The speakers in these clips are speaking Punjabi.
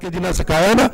ਕੇ ਜਿੰਨਾ ਸਿਖਾਇਆ ਨਾ,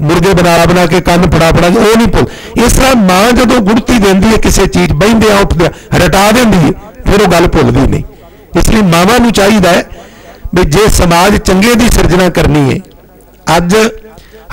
ਮੁਰਗੇ ਬਣਾ ਬਣਾ ਕੇ ਕੰਨ ਫੜਾ ਫੜਾ ਕੇ, ਉਹ ਨਹੀਂ ਭੁੱਲ। ਇਸ ਤਰ੍ਹਾਂ ਮਾਂ ਜਦੋਂ ਗੁੜਤੀ ਦਿੰਦੀ ਹੈ, ਕਿਸੇ ਚੀਜ਼ ਬੈਂਦੇ ਆ ਉੱਠਦੇ ਆ ਰਟਾ ਦਿੰਦੀ ਹੈ, ਫਿਰ ਉਹ ਗੱਲ ਭੁੱਲਦੀ ਨਹੀਂ। ਇਸ ਲਈ ਮਾਵਾਂ ਨੂੰ ਚਾਹੀਦਾ ਹੈ ਵੀ ਜੇ ਸਮਾਜ ਚੰਗੇ ਦੀ ਸਿਰਜਣਾ ਕਰਨੀ ਹੈ, ਅੱਜ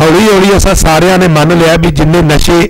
ਹੌਲੀ ਹੌਲੀ ਅਸਾਂ ਸਾਰਿਆਂ ਨੇ ਮੰਨ ਲਿਆ ਵੀ ਜਿੰਨੇ ਨਸ਼ੇ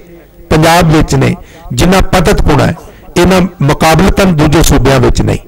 ਪੰਜਾਬ ਵਿੱਚ ਨੇ, ਜਿੰਨਾ ਪਤਤਪੁਣਾ ਹੈ, ਇਹਨਾਂ ਮੁਕਾਬਲਤਨ ਦੂਜੇ ਸੂਬਿਆਂ ਵਿੱਚ ਨਹੀਂ।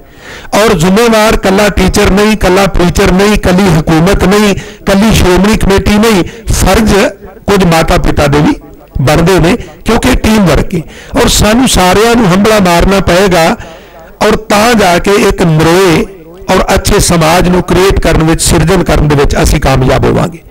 ਔਰ ਜ਼ਿੰਮੇਵਾਰ ਕੱਲਾ ਟੀਚਰ ਨਹੀਂ, ਕੱਲਾ ਪ੍ਰੀਚਰ ਨਹੀਂ, ਕੱਲੀ ਹਕੂਮਤ ਨਹੀਂ, ਕੱਲੀ ਸ਼੍ਰੋਮਣੀ ਕਮੇਟੀ ਨਹੀਂ, ਫਰਜ਼ ਕੁਝ ਮਾਤਾ ਪਿਤਾ ਦੇ ਵੀ ਬਣਦੇ ਨੇ, ਕਿਉਂਕਿ ਟੀਮ ਵਰਕ ਹੈ। ਔਰ ਸਾਨੂੰ ਸਾਰਿਆਂ ਨੂੰ ਹੰਬਲਾ ਮਾਰਨਾ ਪਏਗਾ ਔਰ ਤਾਂ ਜਾ ਕੇ ਇੱਕ ਨਰੋਏ ਔਰ ਅੱਛੇ ਸਮਾਜ ਨੂੰ ਕ੍ਰੀਏਟ ਕਰਨ ਵਿੱਚ, ਸਿਰਜਣ ਕਰਨ ਦੇ ਵਿੱਚ ਅਸੀਂ ਕਾਮਯਾਬ ਹੋਵਾਂਗੇ।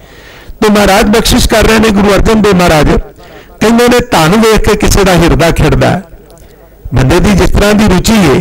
ਤੇ ਮਹਾਰਾਜ ਬਖਸ਼ਿਸ਼ ਕਰ ਰਹੇ ਨੇ ਗੁਰੂ ਅਰਜਨ ਦੇਵ ਮਹਾਰਾਜ। ਕਹਿੰਦੇ ਨੇ, ਧਨ ਵੇਖ ਕੇ ਕਿਸੇ ਦਾ ਹਿਰਦਾ ਖਿੜਦਾ ਬੰਦੇ ਦੀ ਜਿਸ ਤਰ੍ਹਾਂ ਦੀ ਰੁਚੀ ਹੈ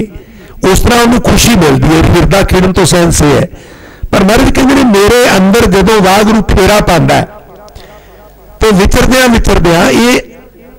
ਉਸ ਤਰ੍ਹਾਂ ਉਹਨੂੰ ਖੁਸ਼ੀ ਮਿਲਦੀ ਹੈ ਹਿਰਦਾ ਖੇਡਣ ਤੋਂ ਸੈਂਸ ਹੈ। ਪਰ ਮਹਾਰਾਜ ਕਹਿੰਦੇ ਨੇ, ਮੇਰੇ ਅੰਦਰ ਜਦੋਂ ਵਾਗਰੂ ਫੇਰਾ ਪਾਉਂਦਾ ਤੇ ਵਿਚਰਦਿਆਂ ਵਿਚਰਦਿਆਂ ਇਹ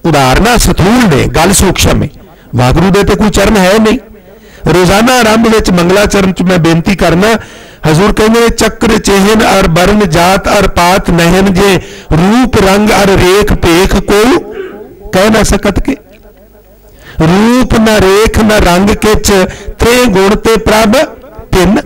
ਉਦਾਹਰਨਾਂ ਸਥੂਲ ਨੇ, ਗੱਲ ਸੂਖਸ਼ਮ ਹੈ। ਵਾਗਰੂ ਦੇ ਤੇ ਕੋਈ ਚਰਨ ਹੈ ਨਹੀਂ। ਰੋਜ਼ਾਨਾ ਆਰੰਭ ਵਿੱਚ ਮੰਗਲਾ ਚਰਨ ਚ ਮੈਂ ਬੇਨਤੀ ਕਰਨਾ, ਹਜ਼ੂਰ ਕਹਿੰਦੇ ਨੇ, ਚੱਕਰ ਚੇਹਨ ਅਰ ਬਰਨ ਜਾਤ ਅਰ ਪਾਤ ਨਹਿਨ ਜੇ, ਰੂਪ ਰੰਗ ਅਰ ਰੇਖ ਪੇਖ ਕੋਈ ਕਹਿ ਨਾ ਸਕਤ ਕੇ ਰੂਪ ਨਾ ਰੇਖ ਨਾ ਰੰਗ ਕਿਚ ਤ੍ਰੇ ਗੁਣ ਤੇ ਪ੍ਰਭ ਤਿੰਨ।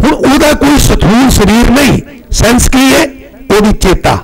ਹੁਣ ਉਹਦਾ ਕੋਈ ਸਥੂਲ ਸਰੀਰ ਨਹੀਂ ਸੈਂਸ ਕੀ ਹੈ ਉਹਦੀ ਚੇਤਾ।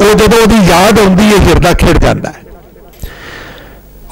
ਉਹ ਜਦੋਂ ਉਹਦੀ ਯਾਦ ਆਉਂਦੀ ਹੈ ਹਿਰਦਾ ਖਿੜ ਜਾਂਦਾ ਹੈ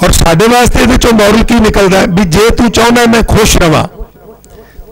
ਔਰ ਸਾਡੇ ਵਾਸਤੇ ਇਹਦੇ ਚੋਂ ਮੋਰਲ ਕੀ ਨਿਕਲਦਾ ਵੀ ਜੇ ਤੂੰ ਚਾਹੁੰਦਾ ਮੈਂ ਖੁਸ਼ ਰਵਾਂ,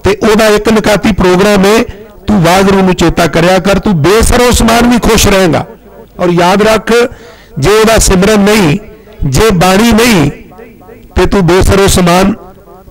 ਤੇ ਉਹਦਾ ਇੱਕ ਨਕਾਤੀ ਪ੍ਰੋਗਰਾਮ ਹੈ ਤੂੰ ਵਾਹਿਗੁਰੂ ਨੂੰ ਚੇਤਾ ਕਰਿਆ ਕਰ, ਤੂੰ ਬੇਸਰੋ ਸਮਾਨ ਵੀ ਖੁਸ਼ ਰਹੇਗਾ। ਔਰ ਯਾਦ ਰੱਖ, ਜੇ ਉਹਦਾ ਸਿਮਰਨ ਨਹੀਂ ਜੇ ਬਾਣੀ ਨਹੀਂ, ਤੇ ਤੂੰ ਬੇਸਰੋ ਸਮਾਨ,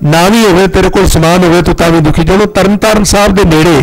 ਨਾ ਵੀ ਹੋਵੇ, ਤੇਰੇ ਕੋਲ ਸਮਾਨ ਹੋਵੇ, ਤੂੰ ਤਾਂ ਵੀ ਦੁਖੀ। ਜਦੋਂ ਤਰਨਤਾਰਨ ਸਾਹਿਬ ਦੇ ਨੇੜੇ,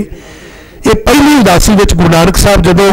ਇਹ ਪਹਿਲੀ ਉਦਾਸੀ ਵਿੱਚ ਗੁਰੂ ਨਾਨਕ ਸਾਹਿਬ ਜਦੋਂ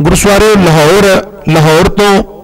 ਗੁਰਸਵਾਰੇ ਲਾਹੌਰ ਲਾਹੌਰ ਤੋਂ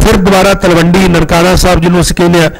ਫਿਰ ਦੁਬਾਰਾ ਤਲਵੰਡੀ, ਨਨਕਾਣਾ ਸਾਹਿਬ ਜਿਹਨੂੰ ਅਸੀਂ ਕਹਿੰਦੇ ਆ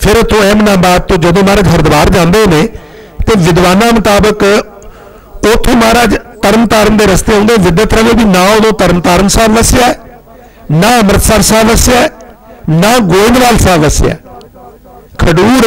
ਫਿਰ ਉਥੋਂ ਅਹਿਮਦਾਬਾਦ ਤੋਂ ਜਦੋਂ ਮਹਾਰਾਜ ਹਰਿਦੁਆਰ ਜਾਂਦੇ ਨੇ, ਤੇ ਵਿਦਵਾਨਾਂ ਮੁਤਾਬਕ ਉਥੋਂ ਮਹਾਰਾਜ ਤਰਨਤਾਰਨ ਦੇ ਰਸਤੇ ਆਉਂਦੇ। ਵਿਦਿਅਤ ਰਵੇ ਵੀ ਨਾ ਉਦੋਂ ਤਰਨਤਾਰਨ ਸਾਹਿਬ ਵਸਿਆ, ਨਾ ਅੰਮ੍ਰਿਤਸਰ ਸਾਹਿਬ ਵਸਿਆ ਨਾ ਗੋਇੰਦਵਾਲ ਸਾਹਿਬ ਵਸਿਆ। ਖਡੂਰ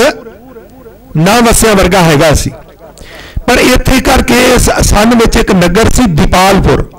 ਨਾ ਵਸਿਆ ਵਰਗਾ ਹੈਗਾ ਸੀ। ਪਰ ਇੱਥੇ ਕਰਕੇ ਸੰਨ ਵਿੱਚ ਇੱਕ ਨਗਰ ਸੀ ਦੀਪਾਲਪੁਰ।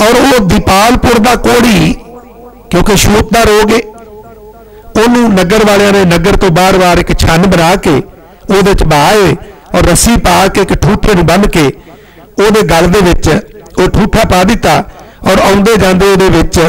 ਔਰ ਉਹ ਦੀਪਾਲਪੁਰ ਦਾ ਕੋੜੀ, ਕਿਉਂਕਿ ਛੂਤ ਦਾ ਰੋਗ ਹੈ ਉਹਨੂੰ ਨਗਰ ਵਾਲਿਆਂ ਨੇ ਨਗਰ ਤੋਂ ਬਾਹਰ-ਬਾਹਰ ਇੱਕ ਛੰਨ ਬਣਾ ਕੇ ਉਹਦੇ ਚ ਬਾਹੇ ਔਰ ਰੱਸੀ ਪਾ ਕੇ ਇੱਕ ਠੂਠੇ ਨੂੰ ਬੰਨ ਕੇ ਉਹਦੇ ਗਲ ਦੇ ਵਿੱਚ ਉਹ ਠੂਠਾ ਪਾ ਦਿੱਤਾ ਔਰ ਆਉਂਦੇ ਜਾਂਦੇ ਉਹਦੇ ਵਿੱਚ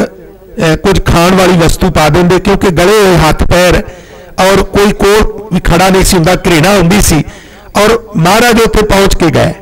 ਕੁਝ ਖਾਣ ਵਾਲੀ ਵਸਤੂ ਪਾ ਦਿੰਦੇ ਕਿਉਂਕਿ ਗਲੇ ਹੋਏ ਹੱਥ ਪੈਰ ਔਰ ਕੋਈ ਕੋਲ ਵੀ ਖੜਾ ਨਹੀਂ ਸੀ ਹੁੰਦਾ, ਘਰੇਣਾ ਹੁੰਦੀ ਸੀ ਔਰ ਮਹਾਰਾਜ ਉੱਥੇ ਪਹੁੰਚ ਕੇ ਗਏ।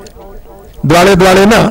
ਦੁਆਲੇ ਦੁਆਲੇ ਨਾ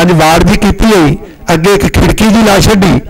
ਅੱਜ ਵਾਰ ਜੀ ਕੀਤੀ ਹੋਈ, ਅੱਗੇ ਇੱਕ ਖਿੜਕੀ ਜੀ ਲਾ ਛੱਡੀ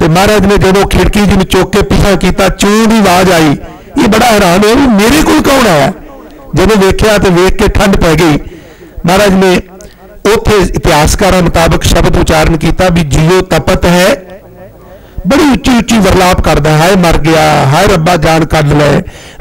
ਤੇ ਮਹਾਰਾਜ ਨੇ ਜਦੋਂ ਖਿੜਕੀ ਜੀ ਨੂੰ ਚੁੱਕ ਕੇ ਪਿੱਛਾ ਕੀਤਾ, ਚੂੰ ਦੀ ਆਵਾਜ਼ ਆਈ। ਇਹ ਬੜਾ ਹੈਰਾਨ ਹੋਇਆ ਮੇਰੇ ਕੋਲ ਕੌਣ ਆਇਆ? ਜਦੋਂ ਵੇਖਿਆ ਤੇ ਵੇਖ ਕੇ ਠੰਡ ਪੈ ਗਈ। ਮਹਾਰਾਜ ਨੇ ਉੱਥੇ ਇਤਿਹਾਸਕਾਰਾਂ ਮੁਤਾਬਕ ਸ਼ਬਦ ਉਚਾਰਨ ਕੀਤਾ ਵੀ ਜੀਓ ਤਪਤ ਹੈ ਬੜੀ ਉੱਚੀ ਉੱਚੀ ਵਰਲਾਪ ਕਰਦਾ ਹਾਏ ਮਰ ਗਿਆ, ਹਾਏ ਰੱਬਾ ਜਾਨ ਕੱਢ ਲੈ,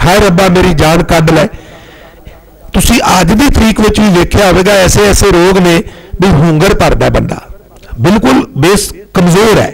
ਹਾਏ ਰੱਬਾ ਮੇਰੀ ਜਾਨ ਕੱਢ ਲੈ। ਤੁਸੀਂ ਅੱਜ ਦੀ ਤਰੀਕ ਵਿੱਚ ਵੀ ਵੇਖਿਆ ਹੋਵੇਗਾ, ਐਸੇ ਐਸੇ ਰੋਗ ਨੇ ਵੀ ਹੂੰਗਰ ਭਰਦਾ ਬੰਦਾ। ਬਿਲਕੁਲ ਬੇਸ ਕਮਜ਼ੋਰ ਹੈ।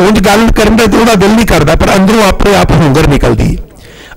ਉਂਝ ਗੱਲ ਕਰਨ ਦਾ ਉਹਦਾ ਦਿਲ ਨਹੀਂ ਕਰਦਾ, ਪਰ ਅੰਦਰੋਂ ਆਪਣੇ ਆਪ ਹੂੰਗਰ ਨਿਕਲਦੀ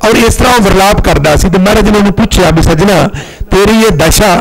ਔਰ ਇਸ ਤਰ੍ਹਾਂ ਵਰਲਾਪ ਕਰਦਾ ਸੀ ਤੇ ਮਹਾਰਾਜ ਨੇ ਉਹਨੂੰ ਪੁੱਛਿਆ ਵੀ ਸੱਜਣਾ, ਤੇਰੀ ਇਹ ਦਸ਼ਾ,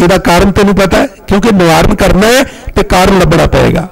ਇਹਦਾ ਕਾਰਨ ਤੈਨੂੰ ਪਤਾ ਹੈ? ਕਿਉਂਕਿ ਨਿਵਾਰਨ ਕਰਨਾ ਹੈ ਤੇ ਕਾਰਨ ਲੱਭਣਾ ਪਏਗਾ।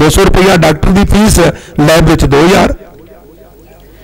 200 ਰੁਪਇਆ ਡਾਕਟਰ ਦੀ ਫੀਸ ਲੈਬ ਵਿੱਚ 2000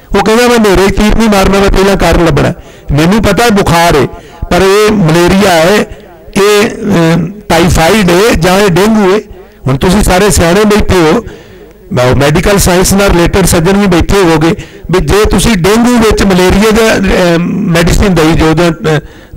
ਉਹ ਕਹਿੰਦਾ, ਮੈਂ ਨੇਰੇ ਤੀਰ ਨਹੀਂ ਮਾਰਨਾ, ਮੈਂ ਪਹਿਲਾਂ ਕਾਰਨ ਲੱਭਣਾ ਮੈਨੂੰ ਪਤਾ ਹੈ ਬੁਖਾਰ ਹੈ ਪਰ ਇਹ ਮਲੇਰੀਆ ਹੈ, ਇਹ ਟਾਈਫਾਈਡ ਹੈ ਜਾਂ ਇਹ ਡੇਂਗੂ ਹੈ ਹੁਣ ਤੁਸੀਂ ਸਾਰੇ ਸਿਆਣੇ ਬੈਠੇ ਹੋ, ਮੈਂ ਮੈਡੀਕਲ ਸਾਇੰਸ ਨਾਲ ਰਿਲੇਟਡ ਸੱਜਣ ਵੀ ਬੈਠੇ ਹੋਗੇ ਵੀ ਜੇ ਤੁਸੀਂ ਡੇਂਗੂ ਵਿੱਚ ਮਲੇਰੀਆ ਦਾ ਮੈਡੀਸਿਨ ਦਈ ਜੋ ਜਾਂ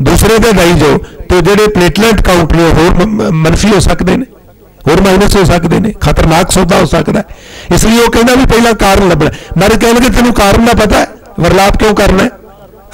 ਦੂਸਰੇ ਦਾ ਦਈ ਜੋ ਤੇ ਜਿਹੜੇ ਪਲੇਟਲੈਟ ਕਾਊਂਟ ਨੇ ਹੋਰ ਮਨਫੀ ਹੋ ਸਕਦੇ ਨੇ। ਹੋਰ ਮਾਈਨਸ ਹੋ ਸਕਦੇ ਨੇ, ਖਤਰਨਾਕ ਸੌਦਾ ਹੋ ਸਕਦਾ ਇਸ ਲਈ ਉਹ ਕਹਿੰਦਾ ਵੀ ਪਹਿਲਾਂ ਕਾਰਨ ਲੱਭਣਾ ਮੈਂ ਕਹਿੰਦਾ ਤੈਨੂੰ ਕਾਰਨ ਦਾ ਪਤਾ ਹੈ? ਵਰਲਾਪ ਕਿਉਂ ਕਰਨਾ ਹੈ?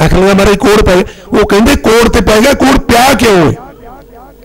ਅਖਲੀਆਂ ਮਾਰੇ, ਕੋੜ ਪੈ ਉਹ ਕਹਿੰਦੇ, ਕੋੜ ਤੇ ਪੈ ਗਿਆ, ਕੋੜ ਪਿਆ ਕਿਉਂ ਹੈ?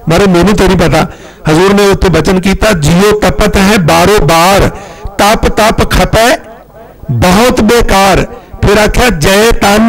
ਮਾਰੇ, ਮੈਨੂੰ ਤੇ ਨਹੀਂ ਪਤਾ। ਹਜ਼ੂਰ ਨੇ ਉੱਤੇ ਬਚਨ ਕੀਤਾ, ਜੀਓ ਤਪਤ ਹੈ, ਬਾਰੋ ਬਾਰ। ਤਪ ਤਪ ਖਪੈ, ਬਹੁਤ ਬੇਕਾਰ। ਫਿਰ ਆਖਿਆ, ਜੈ ਤਨ,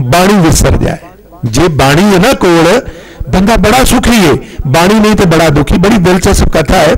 ਬਾਣੀ ਵਿਸਰ ਜਾਏ। ਜੇ ਬਾਣੀ ਹੈ ਨਾ ਕੋਲ ਬੰਦਾ ਬੜਾ ਸੁਖੀ ਹੈ ਬਾਣੀ ਨਹੀਂ ਤੇ ਬੜਾ ਦੁਖੀ ਬੜੀ ਦਿਲਚਸਪ ਕਥਾ ਹੈ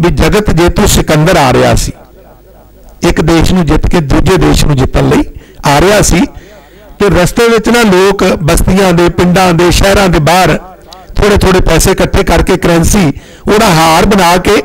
ਵੀ ਜਗਤ ਜੇਤੂ ਸਿਕੰਦਰ ਆ ਰਿਹਾ ਸੀ ਇੱਕ ਦੇਸ਼ ਨੂੰ ਜਿੱਤ ਕੇ ਦੂਜੇ ਦੇਸ਼ ਨੂੰ ਜਿੱਤਣ ਲਈ ਆ ਰਿਹਾ ਸੀ ਤੇ ਰਸਤੇ ਵਿੱਚ ਨਾ ਲੋਕ ਬਸਤੀਆਂ ਦੇ ਪਿੰਡਾਂ ਦੇ ਸ਼ਹਿਰਾਂ ਦੇ ਬਾਹਰ ਥੋੜੇ ਥੋੜੇ ਪੈਸੇ ਇਕੱਠੇ ਕਰਕੇ ਕਰੰਸੀ ਉਹਦਾ ਹਾਰ ਬਣਾ ਕੇ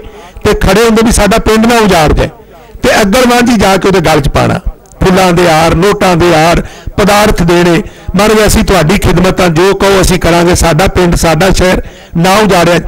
ਤੇ ਖੜੇ ਹੁੰਦੇ ਵੀ ਸਾਡਾ ਪਿੰਡ ਨਾ ਉਜਾੜ ਜਾਏ ਤੇ ਅੱਗਰ ਵਾਂਝੀ ਜਾ ਕੇ ਉਹਦੇ ਗਲ 'ਚ ਪਾਣਾ ਫੁੱਲਾਂ ਦੇ ਹਾਰ, ਨੋਟਾਂ ਦੇ ਹਾਰ, ਪਦਾਰਥ ਦੇਣੇ ਮਨ ਅਸੀਂ ਤੁਹਾਡੀ ਖਿਦਮਤਾਂ ਜੋ ਕਹੋ ਅਸੀਂ ਕਰਾਂਗੇ, ਸਾਡਾ ਪਿੰਡ, ਸਾਡਾ ਸ਼ਹਿਰ ਨਾ ਉਜਾੜਿਆ।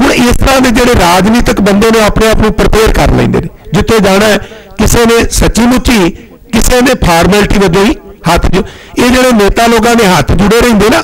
ਹੁਣ ਇਸ ਤਰ੍ਹਾਂ ਦੇ ਜਿਹੜੇ ਰਾਜਨੀਤਿਕ ਬੰਦੇ ਨੇ ਆਪਣੇ ਆਪ ਨੂੰ ਪ੍ਰਪੇਅਰ ਕਰ ਲੈਂਦੇ ਨੇ। ਜਿੱਥੇ ਜਾਣਾ ਕਿਸੇ ਨੇ ਸੱਚੀ ਮੁੱਚੀ, ਕਿਸੇ ਨੇ ਫਾਰਮੈਲਿਟੀ ਵਜੋਂ ਹੀ ਹੱਥ ਜੋ ਇਹ ਜਿਹੜੇ ਨੇਤਾ ਲੋਕਾਂ ਦੇ ਹੱਥ ਜੁੜੇ ਰਹਿੰਦੇ ਨਾ,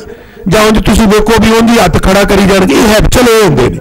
ਜਾਂ ਉਂਝ ਤੁਸੀਂ ਦੇਖੋ ਵੀ ਉਹਦੀ ਹੱਥ ਖੜਾ ਕਰੀ ਜਾਣਗੇ, ਇਹ ਹੈਪਚਲ ਇਹ ਹੁੰਦੇ ਨੇ।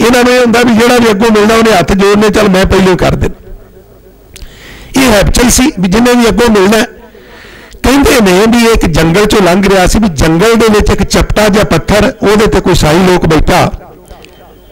ਇਹਨਾਂ ਨੂੰ ਇਹ ਹੁੰਦਾ ਵੀ ਜਿਹੜਾ ਵੀ ਅੱਗੋਂ ਮਿਲਦਾ ਉਹਨੇ ਹੱਥ ਜੋੜਨੇ, ਚੱਲ ਮੈਂ ਪਹਿਲੇ ਕਰ ਦੇ ਇਹ ਹੈਪਚਲ ਸੀ ਵੀ ਜਿਹਨੇ ਵੀ ਅੱਗੋਂ ਮਿਲਣਾ ਕਹਿੰਦੇ ਨੇ ਵੀ ਇੱਕ ਜੰਗਲ ਚੋਂ ਲੰਘ ਰਿਹਾ ਸੀ ਵੀ ਜੰਗਲ ਦੇ ਵਿੱਚ ਇੱਕ ਚਪਟਾ ਜਿਹਾ ਪੱਥਰ, ਉਹਦੇ ਤੇ ਕੋਈ ਸਾਈ ਲੋਕ ਬੈਠਾ।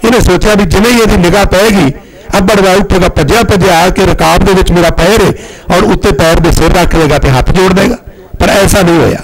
ਇਹਨੇ ਸੋਚਿਆ ਵੀ ਜਿਵੇਂ ਹੀ ਇਹਦੀ ਨਿਗਾਹ ਪੈਗੀ ਅੱਬੜਵਾ ਉੱਠੇਗਾ, ਭੱਜਿਆ ਭੱਜਿਆ ਆ ਕੇ ਰਕਾਬ ਦੇ ਵਿੱਚ ਮੇਰਾ ਪੈਰ ਹੈ ਔਰ ਉੱਤੇ ਪੈਰ ਦੇ ਸਿਰ ਰੱਖ ਲੇਗਾ ਤੇ ਹੱਥ ਜੋੜ ਦੇਗਾ। ਪਰ ਐਸਾ ਨਹੀਂ ਹੋਇਆ।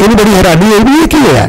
ਇਹਨੂੰ ਬੜੀ ਹੈਰਾਨੀ ਹੋਈ ਵੀ ਇਹ ਕੀ ਹੋਇਆ।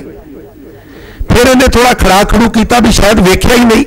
ਫਿਰ ਇਹਨੇ ਥੋੜਾ ਖੜਾ ਖੜੂ ਕੀਤਾ ਵੀ ਸ਼ਾਇਦ ਵੇਖਿਆ ਹੀ ਨਹੀਂ।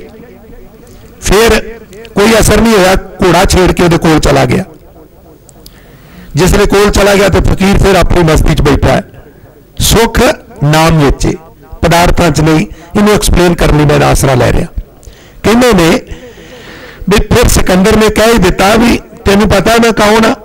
ਫਿਰ ਕੋਈ ਅਸਰ ਨਹੀਂ ਹੋਇਆ। ਘੋੜਾ ਛੇੜ ਕੇ ਉਹਦੇ ਕੋਲ ਚਲਾ ਗਿਆ। ਜਿਸ ਦੇ ਕੋਲ ਚਲਾ ਗਿਆ ਤੇ ਫਕੀਰ ਫਿਰ ਆਪਣੀ ਮਸਤੀ 'ਚ ਬੈਠਾ ਹੈ। ਸੁਖ ਨਾਮ ਵਿੱਚ। ਪਦਾਰਥਾਂ 'ਚ ਨਹੀਂ, ਇਹਨੂੰ ਐਕਸਪਲੇਨ ਕਰਨ ਲਈ ਮੈਂ ਆਸਰਾ ਲੈ ਰਿਹਾ। ਕਹਿੰਦੇ ਨੇ ਵੀ ਫਿਰ ਸਿਕੰਦਰ ਨੇ ਕਹਿ ਹੀ ਦਿੱਤਾ ਵੀ ਤੈਨੂੰ ਪਤਾ ਮੈਂ ਕੌਣ ਆ?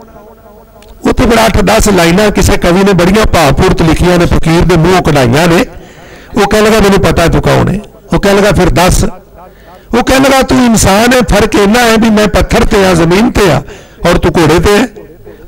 ਉੱਥੇ ਬੜਾ 8-10 ਲਾਈਨਾਂ ਕਿਸੇ ਕਵੀ ਨੇ ਬੜੀਆਂ ਭਾਵਪੂਰਤ ਲਿਖੀਆਂ ਨੇ, ਫਕੀਰ ਦੇ ਮੂੰਹ ਕਢਾਈਆਂ ਨੇ। ਉਹ ਕਹਿ ਲਗਾ, ਮੈਨੂੰ ਪਤਾ ਤੂੰ ਕੌਣ ਹੈ? ਉਹ ਕਹਿ ਲਗਾ, ਫਿਰ ਦੱਸ ਉਹ ਕਹਿਣ ਲੱਗਾ ਤੂੰ ਇਨਸਾਨ ਹੈ, ਫ਼ਰਕ ਇੰਨਾ ਹੈ ਵੀ ਮੈਂ ਪੱਥਰ ਤੇ ਆ, ਜ਼ਮੀਨ ਤੇ ਆ ਔਰ ਤੂੰ ਘੋੜੇ ਤੇ ਹੈ।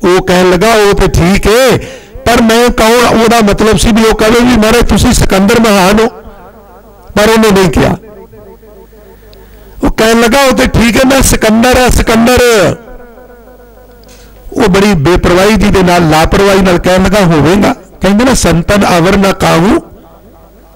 ਉਹ ਕਹਿਣ ਲੱਗਾ, ਉਹ ਤੇ ਠੀਕ ਹੈ ਪਰ ਮੈਂ ਕੌਣ ਉਹਦਾ ਮਤਲਬ ਸੀ ਵੀ ਉਹ ਕਹੇ ਵੀ ਮਾਰੇ ਤੁਸੀਂ ਸਿਕੰਦਰ ਮਹਾਨ ਹੋ। ਪਰ ਉਹਨੇ ਨਹੀਂ ਕਿਹਾ। ਉਹ ਕਹਿਣ ਲੱਗਾ, ਉਹ ਤੇ ਠੀਕ ਹੈ, ਮੈਂ ਸਿਕੰਦਰ ਹੈ ਸਿਕੰਦਰ। ਉਹ ਬੜੀ ਬੇਪਰਵਾਹੀ ਦੀ ਦੇ ਨਾਲ, ਲਾਪਰਵਾਹੀ ਨਾਲ ਕਹਿਣ ਲੱਗਾ, ਹੋਵੇਗਾ। ਕਹਿੰਦੇ ਨਾ, ਸੰਤਨ ਅਵਰ ਨਾ ਕਾਹੂ,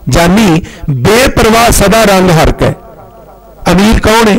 ਜਾਨੀ ਬੇਪਰਵਾਹ ਸਦਾ ਰੰਗ ਹਰਕ। ਹੈ ਅਮੀਰ ਕੌਣ ਹੈ?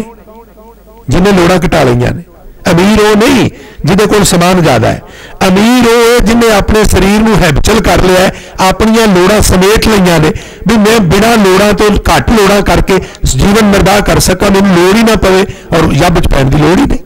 ਜਿਹਨੇ ਲੋੜਾਂ ਘਟਾ ਲਈਆਂ ਨੇ। ਅਮੀਰ ਉਹ ਨਹੀਂ ਜਿਹਦੇ ਕੋਲ ਸਮਾਨ ਜ਼ਿਆਦਾ ਹੈ। ਅਮੀਰ ਉਹ ਜਿਹਨੇ ਆਪਣੇ ਸਰੀਰ ਨੂੰ ਹੈਬਚਲ ਕਰ ਲਿਆ ਆਪਣੀਆਂ ਲੋੜਾਂ ਸਮੇਟ ਲਈਆਂ ਨੇ। ਵੀ ਮੈਂ ਬਿਨਾਂ ਲੋੜਾਂ ਤੋਂ ਘੱਟ ਲੋੜਾਂ ਕਰਕੇ ਜੀਵਨ ਨਿਰਵਾਹ ਕਰ ਸਕਾਂ, ਮੈਨੂੰ ਲੋੜ ਹੀ ਨਾ ਪਵੇ ਔਰ ਜੱਬ ਚ ਪੈਣ ਦੀ ਲੋੜ ਹੀ ਨਹੀਂ।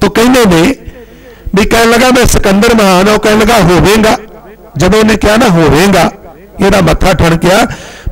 ਤੋ ਕਹਿੰਦੇ ਨੇ ਵੀ ਕਹਿਣ ਲੱਗਾ ਮੈਂ ਸਿਕੰਦਰ ਮਹਾਨ ਉਹ ਕਹਿਣ ਲੱਗਾ ਹੋਵੇਗਾ। ਜਦੋਂ ਉਹਨੇ ਕਿਹਾ ਨਾ ਹੋਵੇਗਾ ਇਹਦਾ ਮੱਥਾ ਠਣਕਿਆ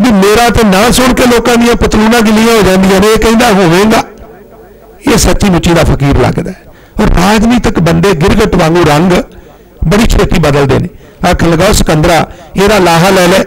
ਵੀ ਮੇਰਾ ਤੇ ਨਾ ਸੁਣ ਕੇ ਲੋਕਾਂ ਦੀਆਂ ਪਤਲੂਨਾਂ ਗਿੱਲੀਆਂ ਹੋ ਜਾਂਦੀਆਂ ਨੇ, ਇਹ ਕਹਿੰਦਾ ਹੋਵੇਗਾ। ਇਹ ਸੱਚੀ ਮੁੱਚੀ ਦਾ ਫਕੀਰ ਲੱਗਦਾ ਔਰ ਰਾਜਨੀਤਿਕ ਬੰਦੇ ਗਿਰਗਟ ਵਾਂਗੂ ਰੰਗ ਬੜੀ ਛੇਤੀ ਬਦਲਦੇ ਨੇ। ਅੱਖ ਲਗਾਓ ਸਿਕੰਦਰਾ, ਇਹਦਾ ਲਾਹਾ ਲੈ ਲੈ।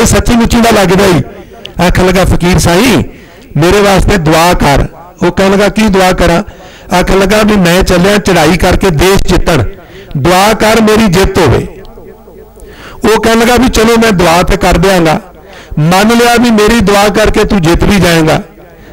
ਇਹ ਸੱਚੀ ਮੁੱਚੀ ਦਾ ਲੱਗਦਾ ਹੀ। ਅੱਖ ਲਗਾ ਫਕੀਰ ਸਾਈ, ਮੇਰੇ ਵਾਸਤੇ ਦੁਆ ਕਰ। ਉਹ ਕਹਿਣ ਲਗਾ, ਕੀ ਦੁਆ ਕਰਾਂ? ਆਖਣ ਲਗਾ ਵੀ ਮੈਂ ਚੱਲਿਆ ਚੜਾਈ ਕਰਕੇ ਦੇਸ਼ ਜਿੱਤਣ। ਦੁਆ ਕਰ ਮੇਰੀ ਜਿੱਤ ਹੋਵੇ। ਉਹ ਕਹਿਣ ਲਗਾ ਵੀ ਚਲੋ ਮੈਂ ਦੁਆ ਤੇ ਕਰ ਦਿਆਂਗਾ। ਮੰਨ ਲਿਆ ਵੀ ਮੇਰੀ ਦੁਆ ਕਰਕੇ ਤੂੰ ਜਿੱਤ ਵੀ ਜਾਏਗਾ।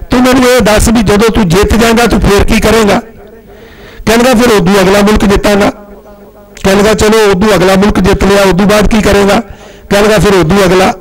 ਤੂੰ ਮੈਨੂੰ ਇਹ ਦੱਸ ਵੀ ਜਦੋਂ ਤੂੰ ਜਿੱਤ ਜਾਏਗਾ, ਤੂੰ ਫੇਰ ਕੀ ਕਰੇਗਾ? ਕਹਿੰਦਾ ਫਿਰ ਉਦੋਂ ਅਗਲਾ ਮੁਲਕ ਜਿੱਤਾਂਗਾ। ਕਹਿੰਦਾ ਚਲੋ ਉਦੋਂ ਅਗਲਾ ਮੁਲਕ ਜਿੱਤ ਲਿਆ, ਉਦੋਂ ਬਾਅਦ ਕੀ ਕਰੇਗਾ? ਕਹਿੰਦਾ ਫਿਰ ਉਦੋਂ ਅਗਲਾ।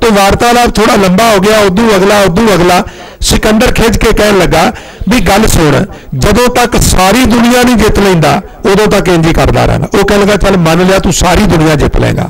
ਤੋਂ ਵਾਰਤਾਲਾਪ ਥੋੜਾ ਲੰਬਾ ਹੋ ਗਿਆ, ਉਦੋਂ ਅਗਲਾ ਉਦੋਂ ਅਗਲਾ। ਸਿਕੰਦਰ ਖਿੱਚ ਕੇ ਕਹਿਣ ਲੱਗਾ ਵੀ ਗੱਲ ਸੁਣ, ਜਦੋਂ ਤੱਕ ਸਾਰੀ ਦੁਨੀਆ ਨਹੀਂ ਜਿੱਤ ਲੈਂਦਾ, ਉਦੋਂ ਤੱਕ ਇੰਜ ਹੀ ਕਰਦਾ ਰਹਿਣਾ। ਉਹ ਕਹਿਣ ਲੱਗਾ, ਚੱਲ ਮੰਨ ਲਿਆ ਤੂੰ ਸਾਰੀ ਦੁਨੀਆ ਜਿੱਤ ਲੇਗਾ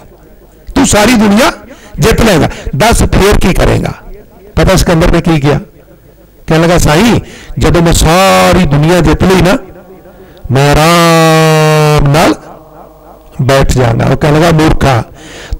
ਤੂੰ ਸਾਰੀ ਦੁਨੀਆ ਜਿੱਤ ਲੇਗਾ ਦੱਸ ਫੇਰ ਕੀ ਕਰੇਗਾ? ਪਤਾ ਸਿਕੰਦਰ ਨੇ ਕੀ ਕੀਤਾ ਕਹਿਣ ਲੱਗਾ, ਸਾਈ, ਜਦੋਂ ਮੈਂ ਸਾਰੀ ਦੁਨੀਆ ਜਿੱਤ ਲਈ ਨਾ, ਮੈਂ ਆਰਾਮ ਨਾਲ ਬੈਠ ਜਾਣਾ ਉਹ ਕਹਿਣ ਲੱਗਾ ਮੂਰਖਾ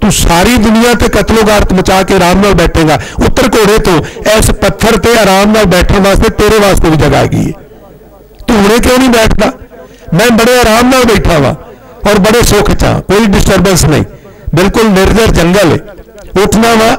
ਤੂੰ ਸਾਰੀ ਦੁਨੀਆ ਤੇ ਕਤਲੋਗਾਰਤ ਮਚਾ ਕੇ ਆਰਾਮ ਨਾਲ ਬੈਠੇਗਾ ਉੱਤਰ ਘੋੜੇ ਤੋਂ ਇਸ ਪੱਥਰ ਤੇ ਆਰਾਮ ਨਾਲ ਬੈਠਣ ਵਾਸਤੇ ਤੇਰੇ ਵਾਸਤੇ ਵੀ ਜਗ੍ਹਾ ਹੈਗੀ ਹੈ ਤੂੰ ਹੁਣੇ ਕਿਉਂ ਨਹੀਂ ਬੈਠਦਾ ਮੈਂ ਬੜੇ ਆਰਾਮ ਨਾਲ ਬੈਠਾ ਵਾ ਔਰ ਬੜੇ ਸੁੱਖ ਚ ਕੋਈ ਡਿਸਟਰਬੈਂਸ ਨਹੀਂ ਬਿਲਕੁਲ ਨਿਰਜਰ ਜੰਗਲ ਹੈ ਉੱਠਣਾ ਵਾ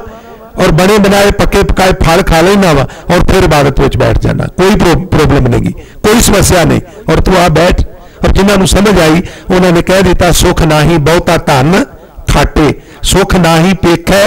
ਔਰ ਬਣੇ ਬਣਾਏ ਪੱਕੇ ਪਕਾਏ ਫਲ ਖਾ ਲੈਣਾ ਵਾ ਔਰ ਫਿਰ ਇਬਾਦਤ ਵਿੱਚ ਬੈਠ ਜਾਣਾ ਕੋਈ ਪ੍ਰੋਬਲਮ ਨਹੀਂ ਕੋਈ ਸਮੱਸਿਆ ਨਹੀਂ ਔਰ ਤੂੰ ਆ ਬੈਠ ਪਰ ਜਿਨ੍ਹਾਂ ਨੂੰ ਸਮਝ ਆਈ, ਉਹਨਾਂ ਨੇ ਕਹਿ ਦਿੱਤਾ, ਸੁਖ ਨਾਹੀ ਬਹੁਤਾ ਧਨ ਖਾਟੇ, ਸੁਖ ਨਾਹੀ ਪੇਖੈ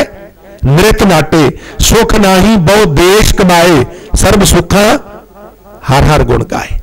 ਨ੍ਰਿਤ ਨਾਟੇ, ਸੁਖ ਨਾਹੀ ਬਹੁ ਦੇਸ਼ ਕਮਾਏ, ਸਰਬ ਸੁਖਾ ਹਰ ਹਰ ਗੁਣ ਗਾਏ।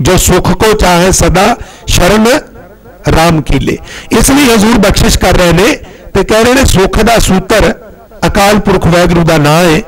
ਜੋ ਸੁਖ ਕੋ ਚਾਹੇ ਸਦਾ ਸ਼ਰਨ ਰਾਮ ਕੀਲੇ ਇਸ ਲਈ ਹਜ਼ੂਰ ਬਖਸ਼ਿਸ਼ ਕਰ ਰਹੇ ਨੇ ਤੇ ਕਹਿ ਰਹੇ ਨੇ, ਸੁਖ ਦਾ ਸੂਤਰ ਅਕਾਲ ਪੁਰਖ ਵਾਹਿਗੁਰੂ ਦਾ ਨਾਮ ਹੈ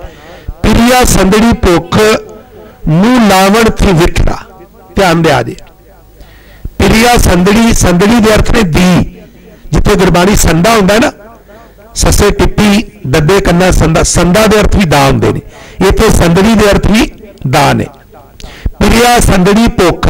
ਪ੍ਰਿਆ ਸੰਧੜੀ ਭੁੱਖ ਨੂੰ ਲਾਵਣ ਤ੍ਰਿਵਿਕਰਾ ਧਿਆਨ ਦਿਆ ਜੇ। ਪ੍ਰਿਆ ਸੰਦੜੀ ਸੰਦੜੀ ਦੇ ਅਰਥ ਨੇ ਦੀ। ਜਿੱਥੇ ਗੁਰਬਾਣੀ ਸੰਦਾ ਹੁੰਦਾ ਨਾ, ਸੱਸੇ ਟਿੱਪੀ ਦੱਦੇ ਕੰਨਾ ਸੰਦਾ ਸੰਦਾ ਦੇ ਅਰਥ ਵੀ ਦਾ ਹੁੰਦੇ ਨੇ। ਇੱਥੇ ਸੰਦੜੀ ਦੇ ਅਰਥ ਵੀ ਦਾ ਨੇ। ਪ੍ਰਿਆ, ਸੰਦੜੀ, ਭੁੱਖ।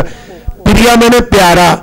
ਪ੍ਰਿਆ ਮੈਨੇ ਪਿਆਰਾ।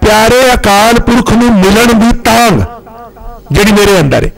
ਪਿਆਰੇ ਅਕਾਲ ਪੁਰਖ ਨੂੰ ਮਿਲਣ ਦੀ ਤਾਂਗ ਜਿਹੜੀ ਮੇਰੇ ਅੰਦਰ ਹੈ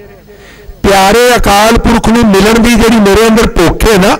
ਪਿਆਰੇ ਅਕਾਲ ਪੁਰਖ ਨੂੰ ਮਿਲਣ ਦੀ ਜਿਹੜੀ ਮੇਰੇ ਅੰਦਰ ਭੁੱਖ ਹੈ ਨਾ,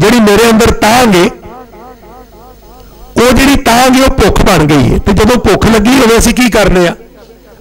ਜਿਹੜੀ ਮੇਰੇ ਅੰਦਰ ਤਾਂਗ ਹੈ ਉਹ ਜਿਹੜੀ ਤਾਂ ਹੈ ਉਹ ਭੁੱਖ ਬਣ ਗਈ ਹੈ। ਤੇ ਜਦੋਂ ਭੁੱਖ ਲੱਗੀ ਹੋਵੇ, ਅਸੀਂ ਕੀ ਕਰਨੇ ਆ?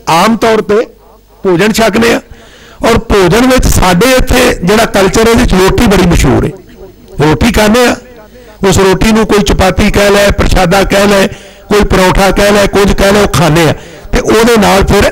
ਆਮ ਤੌਰ ਤੇ ਭੋਜਨ ਛਕਨੇ ਆ। ਔਰ ਭੋਜਨ ਵਿੱਚ ਸਾਡੇ ਇੱਥੇ ਜਿਹੜਾ ਕਲਚਰ ਹੈ, ਉਹਦੇ ਵਿੱਚ ਰੋਟੀ ਬੜੀ ਮਸ਼ਹੂਰ ਹੈ। ਰੋਟੀ ਖਾਂਦੇ ਆ। ਉਸ ਰੋਟੀ ਨੂੰ ਕੋਈ ਚਪਾਤੀ ਕਹਿ ਲੈ, ਪ੍ਰਸ਼ਾਦਾ ਕਹਿ ਲੈ, ਕੋਈ ਪਰੌਠਾ ਕਹਿ ਲੈ, ਕੁਝ ਕਹਿ ਲੈ, ਉਹ ਖਾਂਦੇ ਆ। ਤੇ ਉਹਦੇ ਨਾਲ ਫਿਰ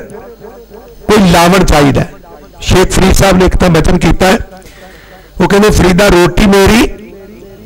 ਕੋਈ ਲਾਵਣ ਚਾਹੀਦਾ ਸ਼ੇਖ ਫਰੀਦ ਸਾਹਿਬ ਨੇ ਇੱਕ ਤਾਂ ਬਚਨ ਕੀਤਾ ਹੈ। ਉਹ ਕਹਿੰਦੇ, ਫਰੀਦਾ ਰੋਟੀ ਮੇਰੀ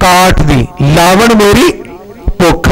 ਕਾਟ ਦੀ, ਲਾਵਣ ਮੇਰੀ ਭੁੱਖ।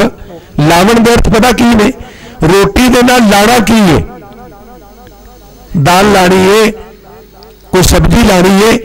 ਲਾਵਣ ਦੇ ਅਰਥ ਪਤਾ ਕੀ ਨੇ? ਰੋਟੀ ਦੇ ਨਾਲ ਲਾਣਾ ਕੀ ਹੈ ਦਾਲ ਲਾਣੀ ਏ, ਕੋਈ ਸਬਜ਼ੀ ਲਾਣੀ ਏ,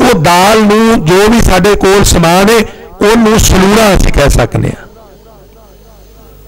ਉਹ ਦਾਲ ਨੂੰ ਜੋ ਵੀ ਸਾਡੇ ਕੋਲ ਸਮਾਨ ਹੈ ਉਹਨੂੰ ਸਲੂਣਾ ਅਸੀਂ ਕਹਿ ਸਕਨੇ ਆ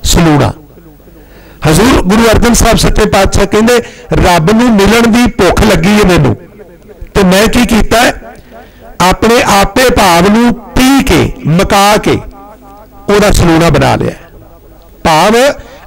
ਸਲੂਣਾ। ਹਜ਼ੂਰ ਗੁਰੂ ਅਰਜਨ ਸਾਹਿਬ ਸੱਚੇ ਪਾਤਸ਼ਾਹ ਕਹਿੰਦੇ, ਰੱਬ ਨੂੰ ਮਿਲਣ ਦੀ ਭੁੱਖ ਲੱਗੀ ਹੈ ਮੈਨੂੰ। ਤੇ ਮੈਂ ਕੀ ਕੀਤਾ? ਆਪਣੇ ਆਪੇ ਭਾਵ ਨੂੰ ਪੀ ਕੇ, ਮਕਾ ਕੇ ਉਹਦਾ ਸਲੂਣਾ ਬਣਾ ਲਿਆ। ਭਾਵ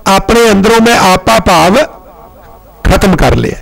ਆਪਣੇ ਅੰਦਰੋਂ ਮੈਂ ਆਪਾ ਭਾਵ ਖਤਮ ਕਰ ਲਿਆ।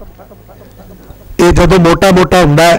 ਇਹ ਜਦੋਂ ਮੋਟਾ ਮੋਟਾ ਹੁੰਦਾ ਹੈ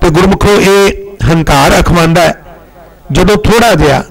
ਤੇ ਗੁਰਮੁਖੋ ਇਹ ਹੰਕਾਰ ਅਖਵਾਂਦਾ ਹੈ, ਜਦੋਂ ਥੋੜਾ ਜਿਹਾ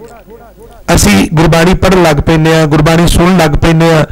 ਅਸੀਂ ਗੁਰਬਾਣੀ ਪੜ੍ਹਨ ਲੱਗ ਪੈਂਦੇ ਆ ਗੁਰਬਾਣੀ ਸੁਣਨ ਲੱਗ ਪੈਂਦੇ ਆ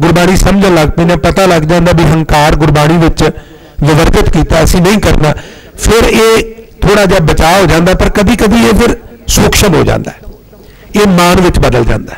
ਗੁਰਬਾਣੀ ਸਮਝਣ ਲੱਗ ਪੈਂਦੇ ਪਤਾ ਲੱਗ ਜਾਂਦਾ ਵੀ ਹੰਕਾਰ ਗੁਰਬਾਣੀ ਵਿੱਚ ਵਿਵਰਤਿਤ ਕੀਤਾ, ਅਸੀਂ ਨਹੀਂ ਕਰਨਾ। ਫਿਰ ਇਹ ਥੋੜਾ ਜਿਹਾ ਬਚਾਅ ਹੋ ਜਾਂਦਾ, ਪਰ ਕਦੀ ਕਦੀ ਇਹ ਫਿਰ ਸੂਖਸ਼ਮ ਹੋ ਜਾਂਦਾ ਹੈ। ਇਹ ਮਾਨ ਵਿੱਚ ਬਦਲ ਜਾਂਦਾ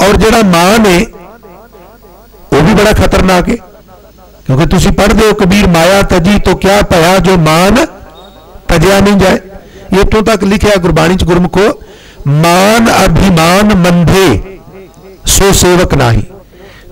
ਔਰ ਜਿਹੜਾ ਮਾਨ ਹੈ ਉਹ ਵੀ ਬੜਾ ਖਤਰਨਾਕ ਹੈ ਕਿਉਂਕਿ ਤੁਸੀਂ ਪੜ੍ਹਦੇ ਹੋ, ਕਬੀਰ ਮਾਇਆ ਤਜੀ ਤੋਂ ਕਿਆ ਭਇਆ ਜੋ ਮਾਨ ਤਜਿਆ ਨਹੀਂ ਜਾਏ। ਇਤੋਂ ਤੱਕ ਲਿਖਿਆ ਗੁਰਬਾਣੀ ਚ ਗੁਰਮੁਖੋ, ਮਾਨ ਅਭਿਮਾਨ ਮੰਧੇ ਸੋ ਸੇਵਕ ਨਹੀਂ।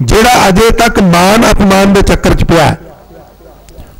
ਜਿਹੜਾ ਅਜੇ ਤੱਕ ਮਾਨ ਅਪਮਾਨ ਦੇ ਚੱਕਰ ਚ ਪਿਆ,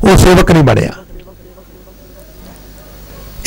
ਉਹ ਸੇਵਕ ਨਹੀਂ ਬਣਿਆ।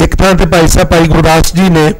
ਇੱਕ ਥਾਂ ਤੇ ਭਾਈ ਸਾਹਿਬ, ਭਾਈ ਗੁਰਦਾਸ ਜੀ ਨੇ